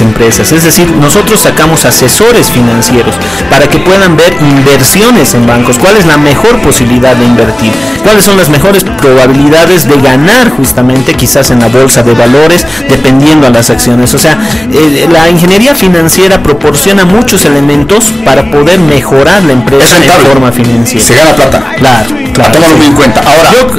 empresas. Es decir, nosotros sacamos asesores financieros para que puedan ver inversiones en bancos, cuál es la mejor posibilidad de invertir, cuáles son las mejores probabilidades de ganar justamente quizás en la bolsa de valores, dependiendo a las acciones. O sea, eh, la ingeniería financiera proporciona muchos elementos para poder mejorar la Es empresa en forma financiera. Se gana plata. Claro, claro. Tómalo muy en cuenta. Ahora, Yo,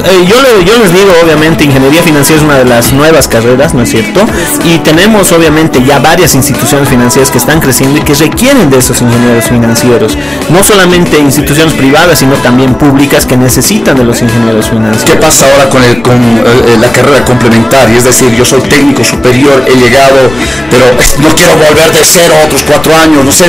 eh, yo, le- yo les digo, obviamente, ingeniería financiera es una de las nuevas carreras, ¿no es cierto? Y tenemos, obviamente, ya varias instituciones financieras que están creciendo y que requieren de esos ingenieros financieros. No solamente instituciones privadas, sino también públicas que necesitan de los ingenieros ¿qué financieros. pasa ahora con, el, con eh, la carrera complementaria? Es decir, yo soy técnico superior, he llegado, pero no quiero volver de cero a otros cuatro años. No sé,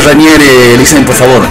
Raniere, Elicen, por favor.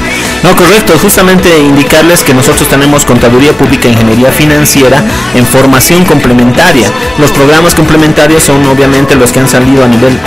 No, correcto, justamente indicarles que nosotros tenemos Contaduría Pública e Ingeniería Financiera en formación complementaria. Los programas complementarios son obviamente los que han salido a nivel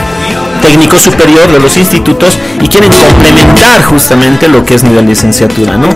técnico superior de los institutos y quieren complementar justamente lo que es nivel licenciatura, ¿no?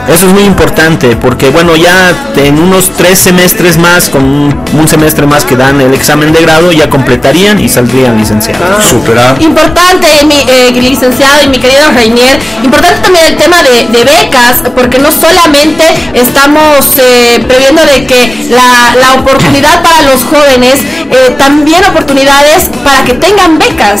Eso es muy importante porque bueno ya en unos tres semestres más, con un, un semestre más que dan el examen de grado, ya completarían y saldrían licenciados. Supera. Importante, mi eh, licenciado y mi querido Reinier, importante también el tema de, de becas, porque no solamente estamos eh, previendo de que la, la oportunidad para los jóvenes, eh, también oportunidades para que tengan becas.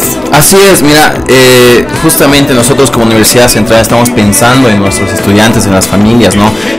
Así es, mira, eh, justamente nosotros como Universidad Central estamos pensando en nuestros estudiantes, en las familias,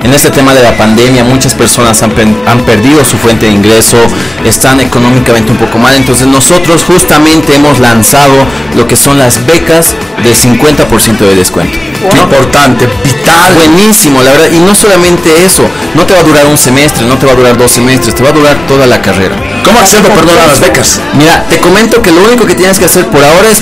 En este tema de la pandemia, muchas personas han, han perdido su fuente de ingreso, están económicamente un poco mal, entonces nosotros justamente hemos lanzado lo que son las becas de 50% de descuento. Importante, vital. Buenísimo, la verdad, y no solamente eso, no te va a durar un semestre, no te va a durar dos semestres, te va a durar toda la carrera. ¿Cómo accedo, perdón, a las becas? Mira, te comento que lo único que tienes que hacer por ahora es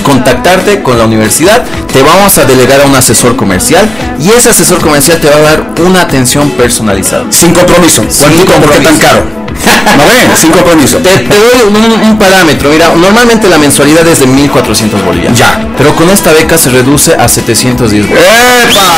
contactarte con la universidad, te vamos a delegar a un asesor comercial y ese asesor comercial te va a dar una atención personalizada. Sin compromiso. Sin ¿Cuánto, ¿Por qué tan compromiso. caro? ¿No ven? Sin compromiso. Te, te doy un, un parámetro, mira, normalmente la mensualidad es de 1400 bolivianos. Ya. Pero con esta beca se reduce a 710 bolivianos. ¡Epa!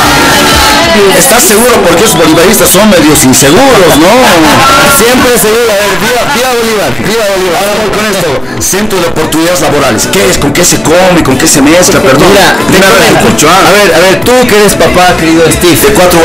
¿Estás seguro? Porque los bolivaristas son medios inseguros, ¿no? Siempre seguro, a ver, viva, viva Bolívar, viva Bolívar. Ahora voy con esto. Centro de oportunidades laborales. ¿Qué es? ¿Con qué se come? ¿Con qué se mezcla? Perdón. Mira, Dime a ver, a ver, a ver, tú que eres papá, querido Steve, De cuatro,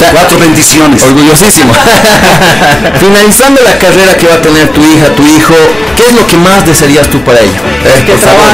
Ta- cuatro bendiciones. Orgullosísimo. Finalizando la carrera que va a tener tu hija, tu hijo, ¿qué es lo que más desearías tú para ella? Eh, Que por favor.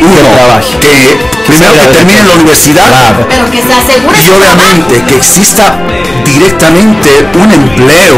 Uno, Que trabaje. que primero que termine la universidad. Claro. Pero que se asegure Y obviamente que exista directamente un empleo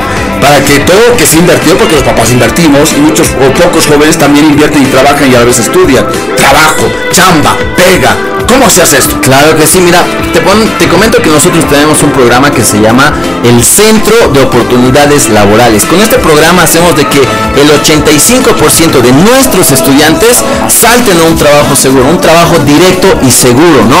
para que todo que se invirtió, porque los papás invertimos, y muchos o pocos jóvenes también invierten y trabajan y a la vez estudian. Trabajo, chamba, pega. ¿Cómo se hace esto? Claro que sí, mira, te, pon- te comento que nosotros tenemos un programa que se llama el Centro de Oportunidades Laborales. Con este programa hacemos de que el 85% de nuestros estudiantes salten a un trabajo seguro, un trabajo directo y seguro, ¿no?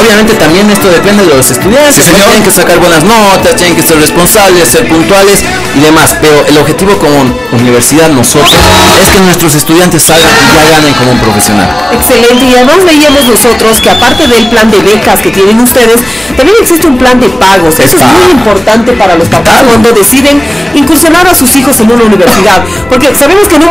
Obviamente también esto depende de los estudiantes, Sí, tienen que sacar buenas notas, tienen que ser responsables, ser puntuales y demás, pero el objetivo como universidad nosotros es que nuestros estudiantes salgan y ya ganen como un profesional. Excelente, y además veíamos nosotros que aparte del plan de becas que tienen ustedes, también existe un plan de pagos. Eso es muy importante para los papás cuando deciden incursionar a sus hijos en una universidad. Porque sabemos que en un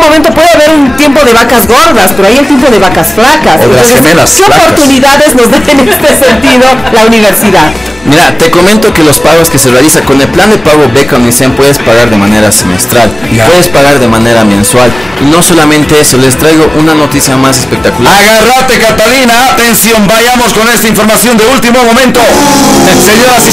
momento puede haber un tiempo de vacas gordas, pero hay el tiempo de vacas flacas. O de las gemelas ¿Qué flacas. oportunidades nos da en este sentido la universidad? Mira, te comento que los pagos que se realizan con el plan de pago Beca Unicen puedes pagar de manera semestral, Ya. puedes pagar de manera mensual. Y no solamente eso, les traigo una noticia más espectacular. Agárrate Catalina, atención, vayamos con esta información de último momento. Señoras y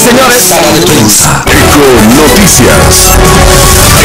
señores. Eco Noticias.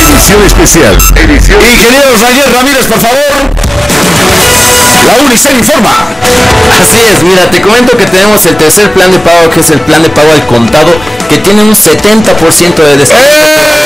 Edición especial. Edición Ingeniero Rayer Ramírez, por favor. La Unicen informa. Así es, mira, te comento que tenemos el tercer plan de pago, que es el plan de pago al contado, que tiene un 70% de descuento.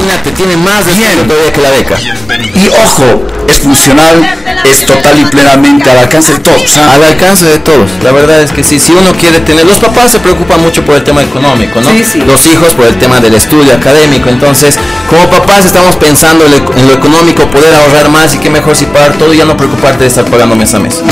Imagínate, tiene más todavía que la beca. Y ojo, es funcional es total y plenamente al alcance de todos. ¿ah? Al alcance de todos. La verdad es que sí, si uno quiere tener, los papás se preocupan mucho por el tema económico, ¿no? Sí, sí. Los hijos por el tema del estudio académico. Entonces, como papás estamos pensando en lo- económico, poder ahorrar más y qué mejor si pagar todo y ya no preocuparte de estar pagando mes a mes.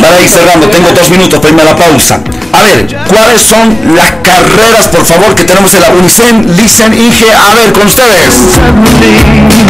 Para ir cerrando, tengo dos minutos para irme a la pausa. A ver, ¿cuáles son las carreras, por favor, que tenemos en la Unicen, Licen, Inge? A ver, con ustedes.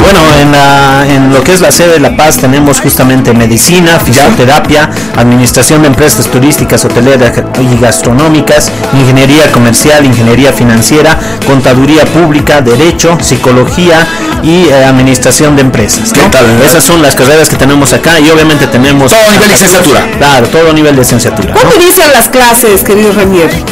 Bueno, en, la- en lo que es la sede de La Paz tenemos justamente medicina, fisioterapia, administración de empresas turísticas, hoteleras y gastronómicas, ingeniería comercial, ingeniería financiera, contaduría pública, derecho, psicología y eh, administración de empresas. ¿no? ¿Qué tal, eh? Esas son las carreras que tenemos acá y obviamente tenemos... Todo nivel de licenciatura. Claro, todo nivel de licenciatura. ¿no? ¿Cuándo inician las clases, querido Renier?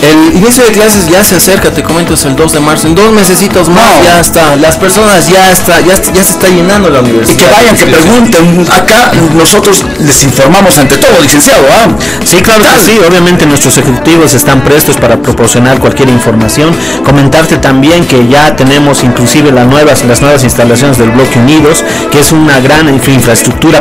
El inicio de clases ya se acerca, te comento, es el 2 de marzo. En dos mesecitos más No. ya está. Las personas ya está, ya, ya se está llenando la Y universidad. que vayan, que pregunten. Acá nosotros les informamos ante todo, licenciado. ¿ah? Sí, claro que sí. Obviamente nuestros ejecutivos están prestos para proporcionar cualquier información. Comentarte también que ya tenemos inclusive las nuevas, las nuevas instalaciones del Bloque Unidos, que es una gran infra- infraestructura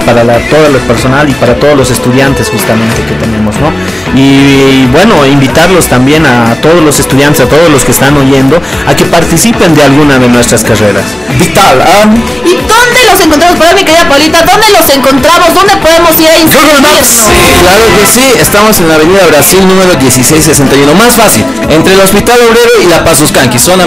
para la, todo el personal y para todos los estudiantes justamente que tenemos, ¿no? Y, bueno, invitarlos también a todos los estudiantes, a todos los que están oyendo, a que participen de alguna de nuestras carreras. Vital. ¿ah? ¿Y dónde los encontramos? Para mi querida Paulita, ¿dónde los encontramos? ¿Dónde podemos ir a inscribirnos? Claro que sí, estamos en la avenida Brasil número 1661, más fácil, entre el Hospital Obrero y la Paz Uscanqui, zona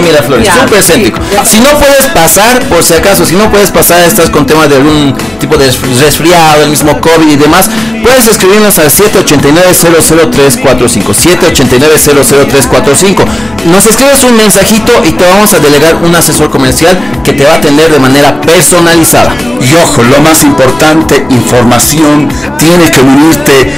Miraflores, súper céntrico. Si no puedes pasar, por si acaso, si no puedes pasar, estás con temas de algún tipo de resfriado, el mismo COVID y demás, puedes escribirnos al 789-00345, 789-00345. Nos escribes un mensajito y te vamos a delegar un asesor comercial que te va a atender de manera personalizada. Y ojo, lo más importante, información, tienes que unirte.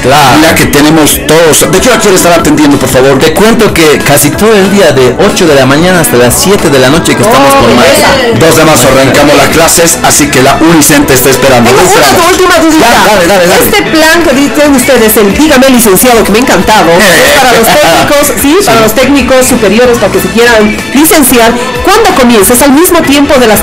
Claro. Mira que tenemos todos. ¿De qué hora quieres estar atendiendo, por favor? Te cuento que casi todo el día, de 8 de la mañana hasta las 7 de la noche que estamos Oh, con más. belleza. 2 de marzo arrancamos las clases, así que la Unicen te está esperando. Tengo Te una última dudita. Dale, dale, dale. Este plan que dicen ustedes, el dígame licenciado, que me ha encantado, es para los técnicos, sí, para los técnicos superiores, para que se quieran licenciar. ¿Cuándo comienza? ¿Es al mismo tiempo de las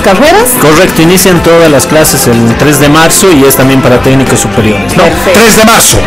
carreras? Correcto, inician todas las clases el 3 de marzo y es también para técnicos superiores. ¿no? Perfecto. 3 de marzo.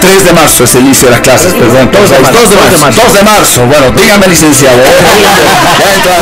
3 de marzo es el inicio de las clases, perdón. 2 de, marzo. 2 de marzo. 2 de marzo. Bueno, dígame licenciado. ¿eh?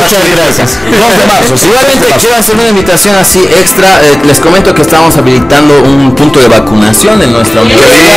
Muchas gracias. 2 de marzo. Igualmente 2 de marzo. quiero hacer una invitación así extra. eh, les comento que estamos habilitando un punto de vacunación en nuestra universidad.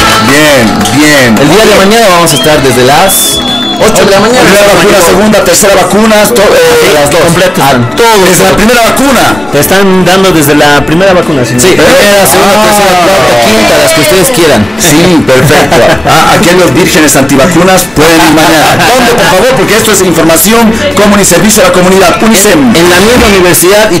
Bien, bien. El día de mañana vamos a estar desde las 8 de la mañana. Primera vacuna, segunda, tercera vacuna, to- eh, las dos. completas. A todos. Desde la primera vacuna. Te están dando desde la primera vacunación. Sí, primera, segunda, Ah. tercera, cuarta, quinta, las que ustedes quieran. Sí, perfecto. Ah, aquellos vírgenes antivacunas pueden ir mañana. ¿Dónde, por favor? Porque esto es información como ni servicio a la comunidad. Unicem. En la misma universidad y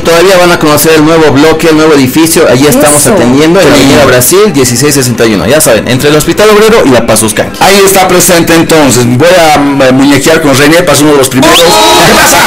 todavía van a conocer el nuevo bloque, el nuevo edificio. Allí estamos Eso. atendiendo en la Avenida Brasil 1661. Ya saben, entre el Hospital Obrero y la Paz Uscanqui. Ahí está presente entonces. Voy a muñequear con René, para uno de los primeros. ¿Qué pasa?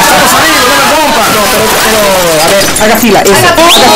Estamos amigos, no pero, pero, a ver, Haga fila, eso. Haga fila.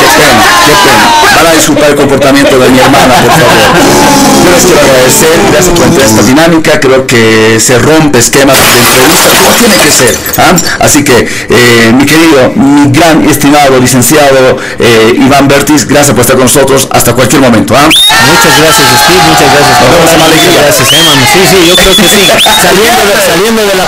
Qué pena, qué pena. Van a disculpar el comportamiento de mi hermana, por favor. Yo les quiero agradecer, gracias por entrar a esta dinámica. Creo que se rompe esquemas de entrevistas, como tiene que ser. ¿ah? Así que, eh, mi querido, mi gran estimado licenciado eh, Iván Bertis, gracias por estar con nosotros hasta cualquier momento. ¿ah? Muchas gracias Steve, muchas gracias Nos vemos Paola, en muchas alegría. gracias Eman. Sí, sí, yo creo que sí. Saliendo de, saliendo de la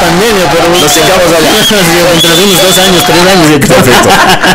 pandemia, pero Nos llegamos allá. dentro de unos dos años, tres años. Perfecto.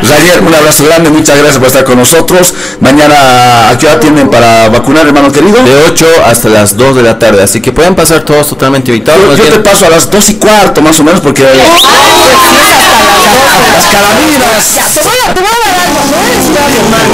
Javier, un abrazo grande, muchas gracias por estar con nosotros. Mañana, ¿a qué hora tienen para vacunar, hermano querido? De 8 hasta las 2 de la tarde. Así que pueden pasar todos totalmente invitados. Yo, yo te paso a las dos y cuarto más o menos porque las calaminas. Ya, te voy a, te voy a dar algo, a decir algo, hermano.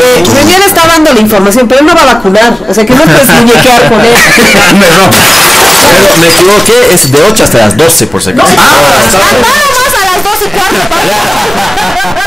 Eh, Renier está dando la información, pero él no va a vacunar, o sea que no puedes muñequear con él. Pero me equivoqué, es de 8 hasta las 12 por si acaso. Vamos a las 12 y cuarto.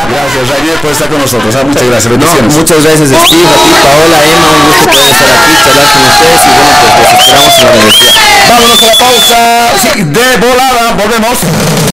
Gracias, Javier, por estar con nosotros. ah, muchas gracias, No, bendiciones. muchas gracias Steve, a ti, Paola, Emma, un gusto poder estar aquí, charlar con ustedes y bueno, pues los esperamos en la universidad. Vámonos a la pausa. Sí, de volada, volvemos.